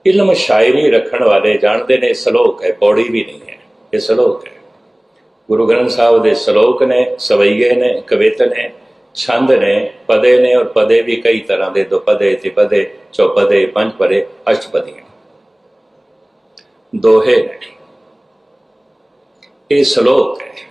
ਇਲਮ ਸ਼ਾਇਰੀ ਰੱਖਣ ਵਾਲੇ ਜਾਣਦੇ ਨੇ ਸ਼ਲੋਕ ਹੈ, ਪੌੜੀ ਵੀ ਨਹੀਂ ਹੈ ਇਹ ਸ਼ਲੋਕ ਹੈ। ਗੁਰੂ ਗ੍ਰੰਥ ਸਾਹਿਬ ਦੇ ਸ਼ਲੋਕ ਨੇ, ਸਵਈਏ ਨੇ, ਕਵਿਤ ਨੇ, ਛੰਦ ਨੇ, ਪਦੇ ਨੇ ਔਰ ਪਦੇ ਵੀ ਕਈ ਤਰ੍ਹਾਂ ਦੇ ਦੁਪਦੇ ਤਿਪਦੇ ਚੌਪਦੇ ਪੰਜਪਦੇ ਅਸ਼ਟਪਦੀਆਂ ਦੋਹੇ ਨੇ। ਇਹ ਸ਼ਲੋਕ ਹੈ।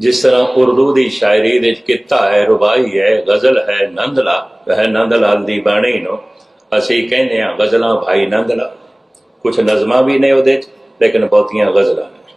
ਜਿਸ ਤਰ੍ਹਾਂ ਉਰਦੂ ਦੀ ਸ਼ਾਇਰੀ ਵਿੱਚ ਕਿੱਤਾ ਹੈ, ਰੁਬਾਈ ਹੈ, ਗਜ਼ਲ ਹੈ, ਨੰਦਲਾ ਹੈ ਨੰਦ ਲਾਲ ਦੀ ਬਾਣੀ ਨੂੰ ਅਸੀਂ ਕਹਿੰਦੇ ਹਾਂ ਗਜ਼ਲਾਂ ਭਾਈ ਨੰਦਲਾ। ਕੁਝ ਨਜ਼ਮਾਂ ਵੀ ਨੇ ਉਹਦੇ ਚ, ਲੇਕਿਨ ਬਹੁਤੀਆਂ ਗਜ਼ਲਾਂ ਨੇ।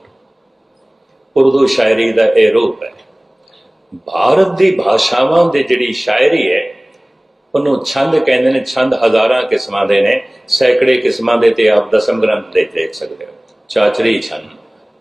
ਉਰਦੂ ਸ਼ਾਇਰੀ ਦਾ ਇਹ ਰੂਪ ਹੈ। ਭਾਰਤ ਦੀ ਭਾਸ਼ਾਵਾਂ ਦੀ ਜਿਹੜੀ ਸ਼ਾਇਰੀ ਹੈ, ਉਹਨੂੰ ਛੰਦ ਕਹਿੰਦੇ ਨੇ, ਛੰਦ ਹਜ਼ਾਰਾਂ ਕਿਸਮਾਂ ਦੇ ਨੇ, ਸੈਂਕੜੇ ਕਿਸਮਾਂ ਦੇ ਤੇ ਆਪ ਦਸਮ ਗ੍ਰੰਥ ਦੇ ਦੇਖ ਸਕਦੇ ਹੋ। ਚਾਚਰੀ ਛੰਦ,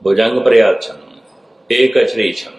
ਭੁਜੰਗ ਪ੍ਰਿਆਦ ਛੰਦ ਏਕ ਅਚਰੀ ਛੰਦ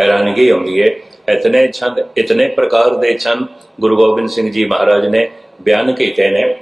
ਹੈਰਾਨਗੀ ਆਉਂਦੀ ਹੈ ਇਤਨੇ ਛੰਦ, ਇਤਨੇ ਪ੍ਰਕਾਰ ਦੇ ਛੰਦ ਗੁਰੂ ਗੋਬਿੰਦ ਸਿੰਘ ਜੀ ਮਹਾਰਾਜ ਨੇ ਬਿਆਨ ਕੀਤੇ ਨੇ।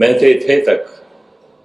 ਮੈਂ ਤੇ ਇੱਥੇ ਤੱਕ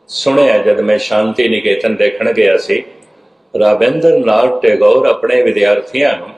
ਸੁਣਿਆ ਜਦ ਮੈਂ ਸ਼ਾਂਤੀ ਨਿਕੇਤਨ ਦੇਖਣ ਗਿਆ ਸੀ। ਰਾਬਿੰਦਰ ਨਾਥ ਟੈਗੋਰ ਆਪਣੇ ਵਿਦਿਆਰਥੀਆਂ ਨੂੰ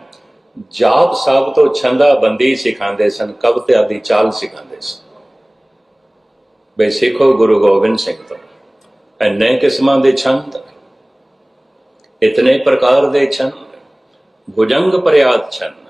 ਜਾਪ ਸਾਹਿਬ ਤੋਂ ਛੰਦਾ ਬੰਦੀ ਸਿਖਾਉਂਦੇ ਸਨ, ਕਵਿਤਾ ਦੀ ਚਾਲ ਸਿਖਾਉਂਦੇ ਸਨ। ਬਈ ਸਿੱਖੋ ਗੁਰੂ ਗੋਬਿੰਦ ਸਿੰਘ ਤੋਂ। ਇੰਨੇ ਕਿਸਮਾਂ ਦੇ ਛੰਦ ਇਤਨੇ ਪ੍ਰਕਾਰ ਦੇ ਛੰਦ, ਭੁਜੰਗ ਪ੍ਰਿਆਦ ਛੰਦ।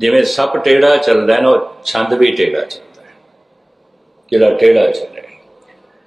ਜਿਵੇਂ ਸੱਪ ਟੇੜਾ ਚੱਲਦਾ ਨਾ, ਉਹ ਛੰਦ ਵੀ ਟੇੜਾ ਚੱਲਦਾ ਹੈ। ਜਿਹੜਾ ਟੇੜਾ ਚੱਲੇ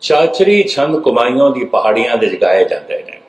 ਚਾਚਰੀ ਛੰਦ ਕੁਮਾਈਆਂ ਦੀ ਪਹਾੜੀਆਂ ਦੇ ਜਗਾਏ ਜਾਂਦੇ ਨੇ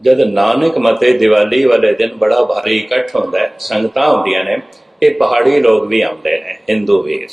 ਜਦ ਨਾਨਕ ਮਤੇ ਦੀਵਾਲੀ ਵਾਲੇ ਦਿਨ ਬੜਾ ਭਾਰੀ ਇਕੱਠ ਹੁੰਦਾ ਹੈ, ਸੰਗਤਾਂ ਹੁੰਦੀਆਂ ਨੇ, ਇਹ ਪਹਾੜੀ ਲੋਕ ਵੀ ਆਉਂਦੇ ਨੇ ਹਿੰਦੂ ਵੀ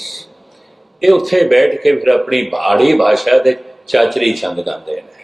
ਇਹ ਉੱਥੇ ਬੈਠ ਕੇ ਫਿਰ ਆਪਣੀ ਪਹਾੜੀ ਭਾਸ਼ਾ ਦੇ ਚਾਚਰੀ ਛੰਦ ਗਾਉਂਦੇ ਨੇ।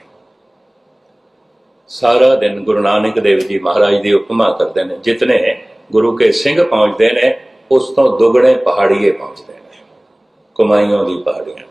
ਸਾਰਾ ਦਿਨ ਗੁਰੂ ਨਾਨਕ ਦੇਵ ਜੀ ਮਹਾਰਾਜ ਦੀ ਉਪਮਾ ਕਰਦੇ ਨੇ। ਜਿਤਨੇ ਗੁਰੂ ਕੇ ਸਿੰਘ ਪਹੁੰਚਦੇ ਨੇ, ਉਸ ਤੋਂ ਦੁੱਗਣੇ ਪਹਾੜੀਏ ਪਹੁੰਚਦੇ ਨੇ। ਕੁਮਾਈਆਂ ਦੀ ਪਹਾੜੀਆਂ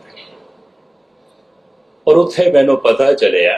ਔਰ ਉੱਥੇ ਮੈਨੂੰ ਪਤਾ ਚੱਲਿਆ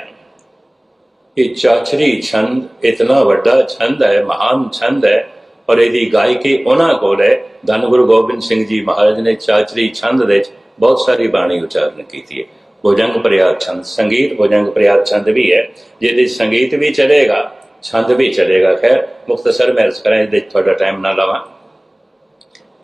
ਕਿ ਚਾਚਰੀ ਛੰਦ ਇਤਨਾ ਵੱਡਾ ਛੰਦ ਹੈ, ਮਹਾਨ ਛੰਦ ਹੈ, ਔਰ ਇਹਦੀ ਗਾਇਕੀ ਉਹਨਾਂ ਕੋਲ ਹੈ। ਧੰਨ ਗੁਰੂ ਗੋਬਿੰਦ ਸਿੰਘ ਜੀ ਮਹਾਰਾਜ ਨੇ ਚਾਚਰੀ ਛੰਦ ਦੇ ਵਿੱਚ ਬਹੁਤ ਸਾਰੀ ਬਾਣੀ ਉਚਾਰਨ ਕੀਤੀ ਹੈ। ਭੁਜੰਗ ਪ੍ਰਿਆਦ ਛੰਦ ਸੰਗੀਤ ਭੁਜੰਗ ਪ੍ਰਿਆਦ ਛੰਦ ਵੀ ਹੈ ਜਿਹਦੇ ਸੰਗੀਤ ਵੀ ਚਲੇਗਾ ਛੰਦ ਵੀ ਚਲੇਗਾ ਖੈਰ ਮੁਖਤਸਰ ਮੈਂ ਅਰਜ਼ ਕਰਾਂ ਇਹਦੇ ਤੁਹਾਡਾ ਟਾਈਮ ਨਾ ਲਵਾਂ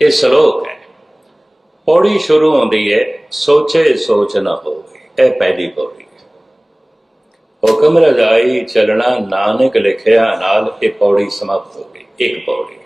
ਇਹ ਸ਼ਲੋਕ ਹੈ ਪੌੜੀ ਸ਼ੁਰੂ ਹੁੰਦੀ ਹੈ ਸੋਚੇ ਸੋਚ ਨਾ ਹੋਵੇ ਇਹ ਪਹਿਲੀ ਪੌੜੀ ਹੁਕਮ ਰਜਾਈ ਚਲਣਾ ਨਾਨਕ ਲਿਖਿਆ ਨਾਲ ਇਹ ਪੌੜੀ ਸਮਾਪਤ ਹੋ ਗਈ ਇੱਕ ਪੌੜੀ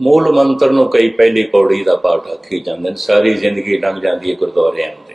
ਮੂਲ ਮੰਤਰ ਨੂੰ ਕਈ ਪਹਿਲੀ ਪੌੜੀ ਦਾ ਪਾਠ ਆਖੀ ਜਾਂਦੇ ਨੇ ਸਾਰੀ ਜ਼ਿੰਦਗੀ ਲੰਘ ਜਾਂਦੀ ਹੈ ਗੁਰਦੁਆਰਿਆਂ ਦੇ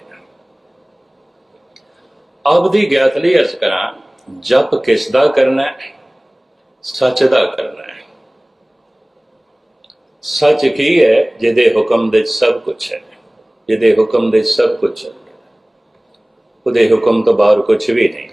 ਅਬਦੀ ਗਿਆਤ ਲਈ ਅਰਜ਼ ਕਰਾਂ, ਜਪ ਕਿਸ ਦਾ ਕਰਨਾ ਹੈ? ਸੱਚ ਦਾ ਕਰਨਾ ਹੈ। ਸੱਚ ਕੀ ਹੈ? ਜਿਹਦੇ ਹੁਕਮ ਦੇ ਸਭ ਕੁਝ ਹੈ। ਜਿਹਦੇ ਹੁਕਮ ਦੇ ਸਭ ਕੁਝ ਹੈ। ਉਹਦੇ ਹੁਕਮ ਤੋਂ ਬਾਹਰ ਕੁਝ ਵੀ ਨਹੀਂ।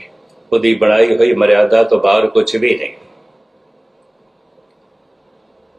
ਉਹਦੀ ਬਣਾਈ ਹੋਈ ਮਰਿਆਦਾ ਤੋਂ ਬਾਹਰ ਕੁਝ ਵੀ ਨਹੀਂ।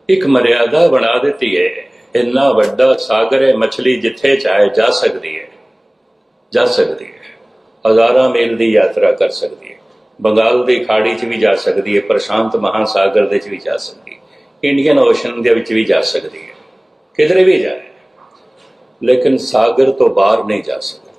ਇੱਕ ਮਰਿਆਦਾ ਬਣਾ ਦਿੱਤੀ ਹੈ। ਇੰਨਾ ਵੱਡਾ ਸਾਗਰ ਹੈ, ਮੱਛਲੀ ਜਿੱਥੇ ਚਾਹੇ ਜਾ ਸਕਦੀ ਹੈ। ਜਾ ਸਕਦੀ ਹੈ। ਹਜ਼ਾਰਾਂ ਮੀਲ ਦੀ ਯਾਤਰਾ ਕਰ ਸਕਦੀ ਹੈ। ਬੰਗਾਲ ਦੀ ਖਾੜੀ 'ਚ ਵੀ ਜਾ ਸਕਦੀ ਹੈ, ਪ੍ਰਸ਼ਾਂਤ ਮਹਾਸਾਗਰ ਦੇ 'ਚ ਵੀ ਜਾ ਸਕਦੀ ਹੈ। ਇੰਡੀਅਨ ਓਸ਼ਨ ਦੇ ਵਿੱਚ ਵੀ ਜਾ ਸਕਦੀ ਹੈ। ਕਿਧਰੇ ਵੀ ਜਾਏ ਲੇਕਿਨ ਸਾਗਰ ਤੋਂ ਬਾਹਰ ਨਹੀਂ ਜਾ ਸਕਦੀ।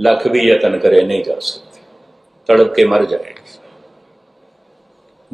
ਲੱਖ ਵੀ ਯਤਨ ਕਰੇ ਨਹੀਂ ਜਾ ਸਕਦੀ। ਤੜਪ ਕੇ ਮਰ ਜਾਏਗੀ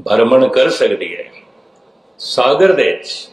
ਭਰਮਣ ਕਰ ਸਕਦੀ ਹੈ। ਸਾਗਰ ਦੇ ਵਿੱਚ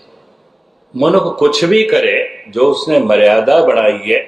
ਮਨੁੱਖ ਕੁਝ ਵੀ ਕਰੇ, ਜੋ ਉਸਨੇ ਮਰਿਆਦਾ ਬਣਾਈ ਹੈ,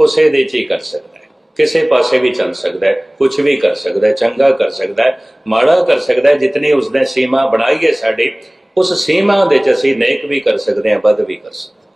ਉਸੇ ਦੇ ਚ ਹੀ ਕਰ ਸਕਦਾ ਕਿਸੇ ਪਾਸੇ ਵੀ ਚੱਲ ਸਕਦਾ ਹੈ ਕੁਝ ਵੀ ਕਰ ਸਕਦਾ ਹੈ, ਚੰਗਾ ਕਰ ਸਕਦਾ ਹੈ, ਮਾੜਾ ਕਰ ਸਕਦਾ ਹੈ, ਜਿਤਨੀ ਉਸਨੇ ਸੀਮਾ ਬਣਾਈ ਹੈ ਸਾਡੀ, ਉਸ ਸੀਮਾ ਦੇ ਚ ਅਸੀਂ ਨੇਕ ਵੀ ਕਰ ਸਕਦੇ ਹਾਂ ਬਦ ਵੀ ਕਰ ਸਕਦੇ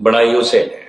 ਬਣਾਈ ਉਸੇ ਨੇ।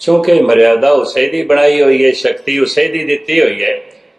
ਕਿਉਂਕਿ ਮਰਿਆਦਾ ਉਸੇ ਦੀ ਬਣਾਈ ਹੋਈ ਹੈ, ਸ਼ਕਤੀ ਉਸੇ ਦੀ ਦਿੱਤੀ ਹੋਈ ਹੈ,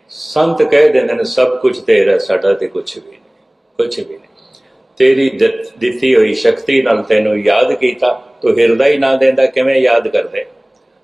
ਸੰਤ ਕਹਿ ਦਿੰਦੇ ਨੇ, ਸਭ ਕੁਝ ਤੇਰਾ ਸਾਡਾ ਤੇ ਕੁਝ ਵੀ ਨਹੀਂ ਕੁਝ ਵੀ ਨਹੀਂ। ਤੇਰੀ ਦਿੱਤੀ ਹੋਈ ਸ਼ਕਤੀ ਨਾਲ ਤੈਨੂੰ ਯਾਦ ਕੀਤਾ, ਤੂੰ ਹਿਰਦਾ ਹੀ ਨਾ ਦਿੰਦਾ, ਕਿਵੇਂ ਯਾਦ ਕਰਦੇ?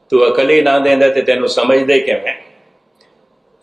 ਤੂੰ ਅਕਲ ਹੀ ਨਾ ਦਿੰਦਾ ਤੇ ਤੈਨੂੰ ਸਮਝਦੇ ਕਿਵੇਂ?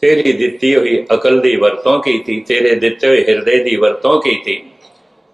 ਤੇਰੀ ਦਿੱਤੀ ਹੋਈ ਅਕਲ ਦੀ ਵਰਤੋਂ ਕੀਤੀ, ਤੇਰੇ ਦਿੱਤੇ ਹੋਏ ਹਿਰਦੇ ਦੀ ਵਰਤੋਂ ਕੀਤੀ।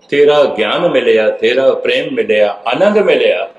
ਤੇਰਾ ਗਿਆਨ ਮਿਲਿਆ, ਤੇਰਾ ਪ੍ਰੇਮ ਮਿਲਿਆ, ਆਨੰਦ ਮਿਲਿਆ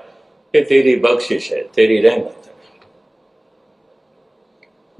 ਇਹ ਤੇਰੀ ਬਖਸ਼ਿਸ਼ ਹੈ, ਤੇਰੀ ਰਹਿਮਤ ਹੈ।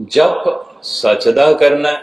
ਜਪ ਸੱਚ ਦਾ ਕਰਨਾ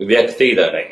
ਵਿਅਕਤੀ ਦਾ ਨਹੀਂ।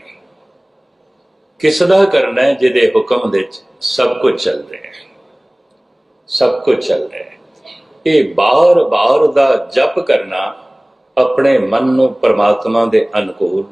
ਕਿਸ ਦਾ ਕਰਨਾ ਹੈ, ਜਿਹਦੇ ਹੁਕਮ ਵਿੱਚ ਸਭ ਕੁਝ ਚੱਲ ਰਿਹਾ ਹੈ। ਸਭ ਕੁਝ ਚੱਲ ਰਿਹਾ ਹੈ। ਇਹ ਬਾਰ-ਬਾਰ ਦਾ ਜਪ ਕਰਨਾ ਆਪਣੇ ਮਨ ਨੂੰ ਪਰਮਾਤਮਾ ਦੇ ਅਨੁਕੂਲ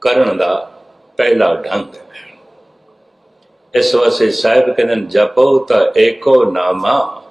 ਕਰਨ ਦਾ ਪਹਿਲਾ ਢੰਗ ਹੈ। ਇਸ ਵਾਸਤੇ ਸਾਹਿਬ ਕਹਿੰਦੇ ਜਪੋ ਤਾਂ ਏਕੋ ਨਾਮਾ,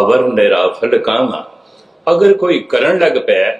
ਅਵਰ ਨਿਰਾਫਲ ਕਾਮਾ। ਅਗਰ ਕੋਈ ਕਰਨ ਲੱਗ ਪਿਆ,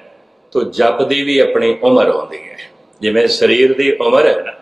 ਤਾਂ ਜਪ ਦੀ ਵੀ ਆਪਣੀ ਉਮਰ ਆਉਂਦੀ ਹੈ। ਜਿਵੇਂ ਸਰੀਰ ਦੀ ਉਮਰ ਹੈ ਨਾ।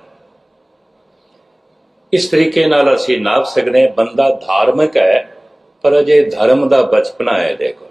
ਇਸ ਤਰੀਕੇ ਨਾਲ ਅਸੀਂ ਨਾਪ ਸਕਦੇ ਹਾਂ, ਬੰਦਾ ਧਾਰਮਿਕ ਹੈ ਪਰ ਅਜੇ ਧਰਮ ਦਾ ਬਚਪਨਾ ਹੈ, ਦੇਖੋ।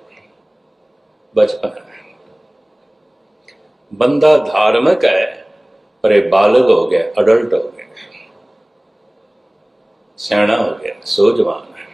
ਬਚਪਨ। ਬੰਦਾ ਧਾਰਮਿਕ ਹੈ, ਪਰ ਇਹ ਬਾਲਗ ਹੋ ਗਿਆ, ਅਡਲਟ ਹੋ ਗਿਆ। ਸਿਆਣਾ ਹੋ ਗਿਆ, ਸੋਝਵਾਨ ਹੈ।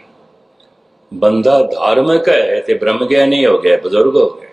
ਬੰਦਾ ਧਾਰਮਿਕ ਹੈ ਤੇ ਬ੍ਰਹਮ ਗਿਆਨੀ ਹੋ ਗਿਆ, ਬਜ਼ੁਰਗ ਹੋ ਗਿਆ।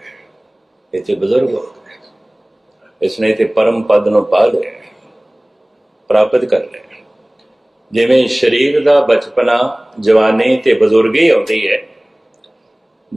ਇਹ ਤੇ ਬਜ਼ੁਰਗ ਹੋ ਗਿਆ। ਇਸਨੇ ਤੇ ਪਰਮ ਪਦ ਨੂੰ ਪਾ ਲਿਆ, ਪ੍ਰਾਪਤ ਕਰ ਲਿਆ। ਜਿਵੇਂ ਸਰੀਰ ਦਾ ਬਚਪਨਾ ਜਵਾਨੀ ਤੇ ਬਜ਼ੁਰਗੀ ਆਉਂਦੀ ਹੈ,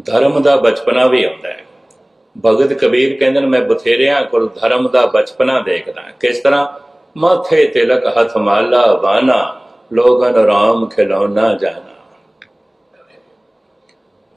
ਧਰਮ ਦਾ ਬਚਪਨਾ ਵੀ ਆਉਂਦਾ ਹੈ। ਭਗਤ ਕਬੀਰ ਕਹਿੰਦੇ ਨੇ, ਮੈਂ ਬਥੇਰਿਆਂ ਕੋਲ ਧਰਮ ਦਾ ਬਚਪਨਾ ਦੇਖਦਾ ਕਿਸ ਤਰ੍ਹਾਂ? ਮਾਥੇ ਤਿਲਕ ਹੱਥ ਮਾਲਾ ਬਾਨਾ ਲੋਗਨ ਰਾਮ ਖਿਲੌਣਾ ਜਾਣਾ।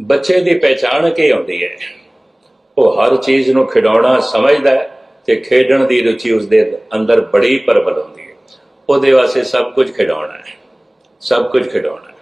ਬੱਚੇ ਦੀ ਪਹਿਚਾਣ ਕੀ ਆਉਂਦੀ ਹੈ? ਉਹ ਹਰ ਚੀਜ਼ ਨੂੰ ਖਿਡੌਣਾ ਸਮਝਦਾ ਹੈ ਤੇ ਖੇਡਣ ਦੀ ਰੁਚੀ ਉਸਦੇ ਅੰਦਰ ਬੜੀ ਪ੍ਰਬਲ ਹੁੰਦੀ ਹੈ। ਉਹਦੇ ਵਾਸਤੇ ਸਭ ਕੁਝ ਖਿਡੌਣਾ ਹੈ। ਸਭ ਕੁਝ ਖਿਡੌਣਾ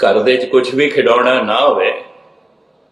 ਘਰ ਦੇ ਵਿੱਚ ਕੁਝ ਵੀ ਖਿਡੌਣਾ ਨਾ ਹੋਵੇ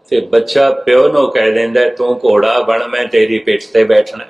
ਤੇ ਬੱਚਾ ਪਿਓ ਨੂੰ ਕਹਿ ਦਿੰਦਾ, ਤੂੰ ਘੋੜਾ ਬਣ, ਮੈਂ ਤੇਰੀ ਪਿੱਠ ਤੇ ਬੈਠਣਾ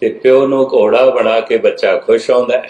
ਤੇ ਪਿਓ ਨੂੰ ਘੋੜਾ ਬਣਾ ਕੇ ਬੱਚਾ ਖੁਸ਼ ਹੁੰਦਾ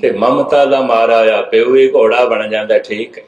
ਤੇ ਮਮਤਾ ਦਾ ਮਾਰਾ ਆ ਪਿਓ ਵੀ ਘੋੜਾ ਬਣ ਜਾਂਦਾ, ਠੀਕ ਹੈ।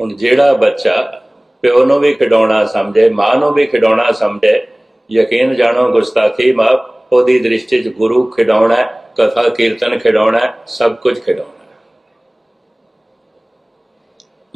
ਹੁਣ ਜਿਹੜਾ ਬੱਚਾ ਪਿਓ ਨੂੰ ਵੀ ਖਿਡੌਣਾ ਸਮਝੇ, ਮਾਂ ਨੂੰ ਵੀ ਖਿਡੌਣਾ ਸਮਝੇ ਯਕੀਨ ਜਾਣੋ ਗੁਸਤਾਖੀ, ਮਾਫ, ਉਹਦੀ ਦ੍ਰਿਸ਼ਟੀ 'ਚ ਗੁਰੂ ਖਿਡੌਣਾ ਕਥਾ, ਕੀਰਤਨ ਖਿਡੌਣਾ ਸਭ ਕੁਝ ਖਿਡੌਣਾ ਹੈ।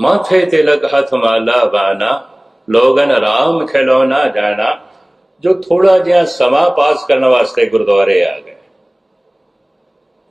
ਮਾਥੇ ਤਿਲਕ ਹੱਥ ਮਾਲਾ ਬਾਨਾ ਲੋਗਨ ਰਾਮ ਖਿਲੌਣਾ ਜਾਣਾ, ਜੋ ਥੋੜਾ ਜਿਹਾ ਸਮਾਂ ਪਾਸ ਕਰਨ ਵਾਸਤੇ ਗੁਰਦੁਆਰੇ ਆ ਗਏ।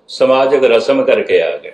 ਸਮਾਜਿਕ ਰਸਮ ਕਰਕੇ ਆ ਗਏ।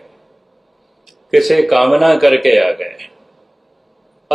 ਕਿਸੇ ਕਾਮਨਾ ਕਰਕੇ ਆ ਗਏ।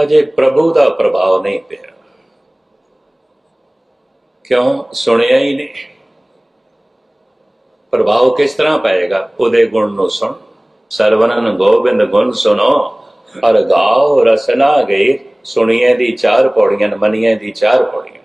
ਅਜੇ ਪ੍ਰਭੂ ਦਾ ਪ੍ਰਭਾਵ ਨਹੀਂ ਪਿਆ। ਕਿਉਂ ਸੁਣਿਆ ਹੀ ਨਹੀਂ? ਪ੍ਰਭਾਵ ਕਿਸ ਤਰ੍ਹਾਂ ਪਏਗਾ? ਉਹਦੇ ਗੁਣ ਨੂੰ ਸੁਣ। ਸਰਵਨਨ ਗੋਬਿੰਦ ਗੁਣ ਸੁਨੋ ਅਰ ਗਾਓ ਰਸਨਾ ਗਈ। ਸੁਣੀਏ ਦੀ ਚਾਰ ਪੌੜੀਆਂ, ਮਨੀਏ ਦੀ ਚਾਰ ਪੌੜੀਆਂ।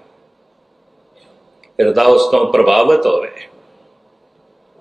ਹਿਰਦਾ ਉਸ ਤੋਂ ਪ੍ਰਭਾਵਿਤ ਹੋਵੇ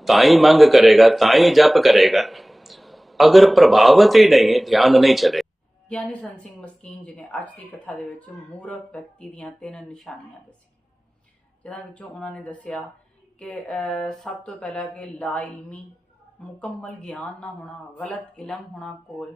ਤਾਂ ਹੀ ਮੰਗ ਕਰੇਗਾ, ਤਾਂ ਹੀ ਜਪ ਕਰੇਗਾ। ਅਗਰ ਪ੍ਰਭਾਵਿਤ ਹੀ ਨਹੀਂ, ਧਿਆਨ ਨਹੀਂ ਚਲੇ ਗਿਆਨੀ ਸੰਤ ਸਿੰਘ ਮਸਕੀਨ ਜੀ ਨੇ ਅੱਜ ਦੀ ਕਥਾ ਦੇ ਵਿੱਚ ਮੂਰਖ ਵਿਅਕਤੀ ਦੀਆਂ ਤਿੰਨ ਨਿਸ਼ਾਨੀਆਂ ਦੱਸੀਆਂ। ਜਿਹਨਾਂ ਵਿੱਚੋਂ ਉਹਨਾਂ ਨੇ ਦੱਸਿਆ ਕਿ ਸਭ ਤੋਂ ਪਹਿਲਾਂ ਕਿ ਲਾ ਇਲਮੀ ਮੁਕੰਮਲ ਗਿਆਨ ਨਾ ਹੋਣਾ ਗਲਤ ਇਲਮ ਹੋਣਾ ਕੋਲ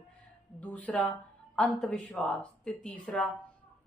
ਦੂਸਰਾ ਅੰਤ ਵਿਸ਼ਵਾਸ ਤੇ ਤੀਸਰਾ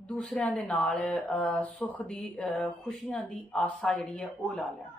ਦੂਸਰਿਆਂ ਦੇ ਨਾਲ ਅਹ, ਸੁੱਖ ਦੀ ਖੁਸ਼ੀਆਂ ਦੀ ਆਸਾ ਜਿਹੜੀ ਹੈ ਉਹ ਲਾ ਲੈਣਾ।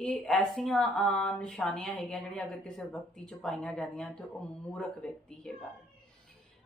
ਇਹ ਐਸੀਆਂ ਨਿਸ਼ਾਨੀਆਂ ਹੈਗੀਆਂ ਜਿਹੜੀਆਂ ਅਗਰ ਕਿਸੇ ਵਿਅਕਤੀ ਚ ਪਾਈਆਂ ਜਾਂਦੀਆਂ ਤੇ ਉਹ ਮੂਰਖ ਵਿਅਕਤੀ ਹੈਗਾ।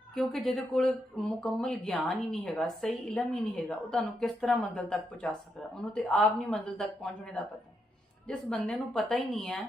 ਕਿਉਂਕਿ ਜਿਹਦੇ ਕੋਲ ਮੁਕੰਮਲ ਗਿਆਨ ਹੀ ਨਹੀਂ ਹੈਗਾ ਸਹੀ ਇਲਮ ਹੀ ਨਹੀਂ ਹੈਗਾ ਉਹ ਤੁਹਾਨੂੰ ਕਿਸ ਤਰ੍ਹਾਂ ਮੰਜ਼ਿਲ ਤੱਕ ਪਹੁੰਚਾ ਸਕਦਾ? ਉਹਨੂੰ ਤੇ ਆਪ ਨਹੀਂ ਮੰਜ਼ਿਲ ਤੱਕ ਪਹੁੰਚਣੇ ਦਾ ਪਤਾ। ਜਿਸ ਬੰਦੇ ਨੂੰ ਪਤਾ ਹੀ ਨਹੀਂ ਹੈ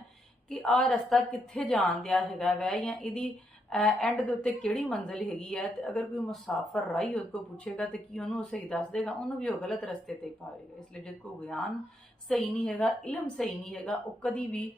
ਕਿ ਆਹ ਰਸਤਾ ਕਿੱਥੇ ਜਾਣ ਦਿਆ ਹੈਗਾ ਵੈ ਜਾਂ ਇਹਦੀ ਐਂਡ ਦੇ ਉੱਤੇ ਕਿਹੜੀ ਮੰਜ਼ਿਲ ਹੈਗੀ ਹੈ ਤੇ ਅਗਰ ਕੋਈ ਮੁਸਾਫਰ ਰਾਹੀ ਉਹਦੇ ਕੋਲ ਪੁੱਛੇਗਾ ਤੇ ਕੀ ਉਹਨੂੰ ਸਹੀ ਦੱਸ ਦੇਗਾ ਉਹਨੂੰ ਵੀ ਉਹ ਗਲਤ ਰਸਤੇ ਤੇ ਪਾਏਗਾ ਇਸ ਲਈ ਜਦ ਕੋ ਗਿਆਨ ਸਹੀ ਨਹੀਂ ਹੈਗਾ ਇਲਮ ਸਹੀ ਨਹੀਂ ਹੈਗਾ ਉਹ ਕਦੀ ਵੀ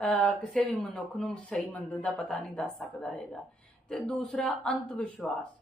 ਅਹ, ਕਿਸੇ ਵੀ ਮਨੁੱਖ ਨੂੰ ਸਹੀ ਮੰਜ਼ਿਲ ਦਾ ਪਤਾ ਨਹੀਂ ਦੱਸ ਸਕਦਾ ਹੈਗਾ। ਤੇ ਦੂਸਰਾ ਅੰਤ ਵਿਸ਼ਵਾਸ।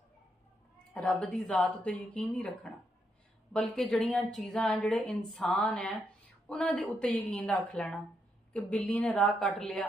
ਰੱਬ ਦੀ ਜ਼ਾਤ ਉੱਤੇ ਯਕੀਨ ਨਹੀਂ ਰੱਖਣਾ। ਬਲਕਿ ਜਿਹੜੀਆਂ ਚੀਜ਼ਾਂ ਆ ਜਿਹੜੇ ਇਨਸਾਨ ਹੈ ਉਹਨਾਂ ਦੇ ਉੱਤੇ ਯਕੀਨ ਰੱਖ ਲੈਣਾ ਕਿ ਬਿੱਲੀ ਨੇ ਰਾਹ ਕੱਟ ਲਿਆ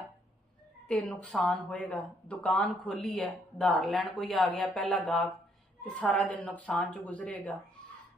ਤੇ ਨੁਕਸਾਨ ਹੋਏਗਾ। ਦੁਕਾਨ ਖੋਲੀ ਹੈ ਧਾਰ ਲੈਣ ਕੋਈ ਆ ਗਿਆ ਪਹਿਲਾ ਗਾਹਕ ਤੇ ਸਾਰਾ ਦਿਨ ਨੁਕਸਾਨ ਚ ਗੁਜ਼ਰੇਗਾ।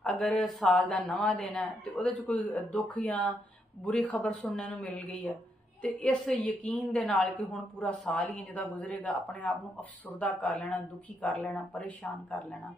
ਅਗਰ ਸਾਲ ਦਾ ਨਵਾਂ ਦਿਨ ਹੈ ਤੇ ਉਹਦੇ ਚ ਕੋਈ ਦੁੱਖ ਜਾਂ ਬੁਰੀ ਖਬਰ ਸੁਣਨ ਨੂੰ ਮਿਲ ਗਈ ਹੈ ਤੇ ਇਸ ਯਕੀਨ ਦੇ ਨਾਲ ਕਿ ਹੁਣ ਪੂਰਾ ਸਾਲ ਹੀ ਜਿਹਦਾ ਗੁਜ਼ਰੇਗਾ, ਆਪਣੇ ਆਪ ਨੂੰ ਅਫਸਰਦਾ ਕਰ ਲੈਣਾ, ਦੁਖੀ ਕਰ ਲੈਣਾ, ਪਰੇਸ਼ਾਨ ਕਰ ਲੈਣਾ।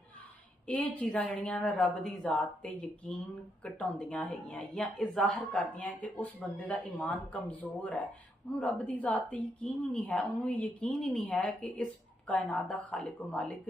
ਇਹ ਚੀਜ਼ਾਂ ਜਿਹੜੀਆਂ ਰੱਬ ਦੀ ਜ਼ਾਤ ਤੇ ਯਕੀਨ ਘਟਾਉਂਦੀਆਂ ਹੈਗੀਆਂ ਜਾਂ ਇਹ ਜ਼ਾਹਰ ਕਰਦੀਆਂ ਕਿ ਉਸ ਬੰਦੇ ਦਾ ਈਮਾਨ ਕਮਜ਼ੋਰ ਹੈ। ਉਹਨੂੰ ਰੱਬ ਦੀ ਜ਼ਾਤ ਤੇ ਯਕੀਨ ਹੀ ਨਹੀਂ ਹੈ, ਉਹਨੂੰ ਯਕੀਨ ਹੀ ਨਹੀਂ ਹੈ ਕਿ ਇਸ ਕਾਇਨਾਤ ਦਾ ਖਾਲਿਕ ਮਾਲਿਕ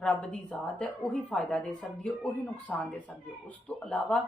ਰੱਬ ਦੀ ਜ਼ਾਤ ਹੈ, ਉਹੀ ਫਾਇਦਾ ਦੇ ਸਕਦੀ ਹੈ, ਉਹੀ ਨੁਕਸਾਨ ਦੇ ਸਕਦੀ ਹੈ। ਉਸ ਤੋਂ ਇਲਾਵਾ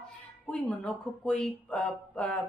ਕੋਈ ਮਨੁੱਖ, ਕੋਈ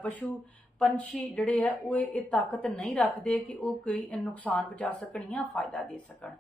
ਪਸ਼ੂ ਪੰਛੀ ਜਿਹੜੇ ਆ ਉਹ ਇਹ ਤਾਕਤ ਨਹੀਂ ਰੱਖਦੇ ਕਿ ਉਹ ਕੋਈ ਨੁਕਸਾਨ ਪਹੁੰਚਾ ਸਕਣ ਜਾਂ ਫਾਇਦਾ ਦੇ ਸਕਣ।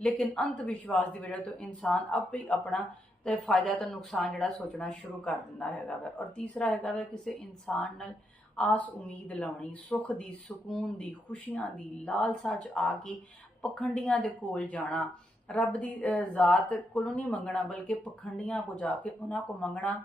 ਲੇਕਿਨ ਅੰਤ ਵਿਸ਼ਵਾਸ ਦੀ ਵਜ੍ਹਾ ਤੋਂ ਇਨਸਾਨ ਆਪੇ ਆਪਣਾ ਤੇ ਫਾਇਦਾ ਤੇ ਨੁਕਸਾਨ ਜਿਹੜਾ ਸੋਚਣਾ ਸ਼ੁਰੂ ਕਰ ਦਿੰਦਾ ਹੈਗਾ ਵਾ। ਔਰ ਤੀਸਰਾ ਹੈਗਾ ਵਾ ਕਿਸੇ ਇਨਸਾਨ ਨਾਲ ਆਸ ਉਮੀਦ ਲਾਉਣੀ ਸੁੱਖ ਦੀ ਸਕੂਨ ਦੀ ਖੁਸ਼ੀਆਂ ਦੀ ਲਾਲਸਾ ਚ ਆ ਕੇ ਪਖੰਡੀਆਂ ਦੇ ਕੋਲ ਜਾਣਾ ਰੱਬ ਦੀ ਅਹ, ਜ਼ਾਤ ਕੋਲੋਂ ਨਹੀਂ ਮੰਗਣਾ ਬਲਕਿ ਪਖੰਡੀਆਂ ਕੋ ਜਾ ਕੇ ਉਹਨਾਂ ਕੋ ਮੰਗਣਾ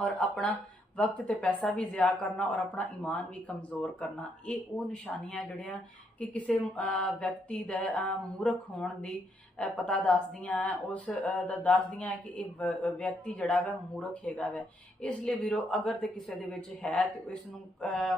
ਔਰ ਆਪਣਾ ਵਕਤ ਤੇ ਪੈਸਾ ਵੀ ਜ਼ਾਇਆ ਕਰਨਾ ਔਰ ਆਪਣਾ ਈਮਾਨ ਵੀ ਕਮਜ਼ੋਰ ਕਰਨਾ ਇਹ ਉਹ ਨਿਸ਼ਾਨੀਆਂ ਜਿਹੜੀਆਂ ਕਿ ਕਿਸੇ ਵਿਅਕਤੀ ਦਾ ਮੂਰਖ ਹੋਣ ਦੀ ਪਤਾ ਦੱਸਦੀਆਂ ਹੈ, ਉਸ ਦਾ ਦੱਸਦੀਆਂ ਕਿ ਇਹ ਵਿਅਕਤੀ ਜਿਹੜਾ ਵਾ ਮੂਰਖ ਹੈਗਾ ਵਾ। ਇਸ ਲਈ ਵੀਰੋ ਅਗਰ ਤੇ ਕਿਸੇ ਦੇ ਵਿੱਚ ਹੈ ਤੇ ਇਸ ਨੂੰ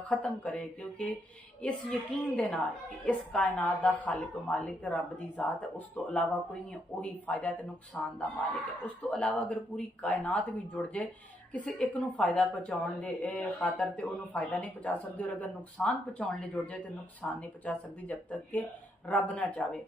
ਖਤਮ ਕਰੇ ਕਿਉਂਕਿ ਇਸ ਯਕੀਨ ਦੇ ਨਾਲ ਕਿ ਇਸ ਕਾਇਨਾਤ ਦਾ ਖਾਲਿਕ ਮਾਲਿਕ ਰੱਬ ਦੀ ਜ਼ਾਤ ਹੈ ਉਸ ਤੋਂ ਇਲਾਵਾ ਕੋਈ ਨਹੀਂ ਉਹੀ ਫਾਇਦਾ ਤੇ ਨੁਕਸਾਨ ਦਾ ਮਾਲਿਕ ਹੈ। ਉਸ ਤੋਂ ਇਲਾਵਾ ਅਗਰ ਪੂਰੀ ਕਾਇਨਾਤ ਵੀ ਜੁੜ ਜੇ ਕਿਸੇ ਇੱਕ ਨੂੰ ਫਾਇਦਾ ਪਹੁੰਚਾਉਣ ਲਈ ਖਾਤਰ ਤੇ ਉਹਨੂੰ ਫਾਇਦਾ ਨਹੀਂ ਪਹੁੰਚਾ ਸਕਦੀ ਔਰ ਅਗਰ ਨੁਕਸਾਨ ਪਹੁੰਚਾਉਣ ਲਈ ਜੁੜ ਜਾਏ ਤੇ ਨੁਕਸਾਨ ਨਹੀਂ ਪਹੁੰਚਾ ਸਕਦੀ ਜਦ ਤੱਕ ਕਿ ਰੱਬ ਨਾ ਚਾਵੇ।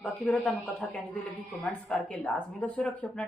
ਬਾਕੀ ਵੀਰੋ, ਤੁਹਾਨੂੰ ਕਥਾ ਕਹਿੰਦੀ ਲੱਗੀ ਕਮੈਂਟਸ ਕਰਕੇ ਲਾਜ਼ਮੀ ਦੱਸੋ ਰੱਖਿਓ ਆਪਣਾ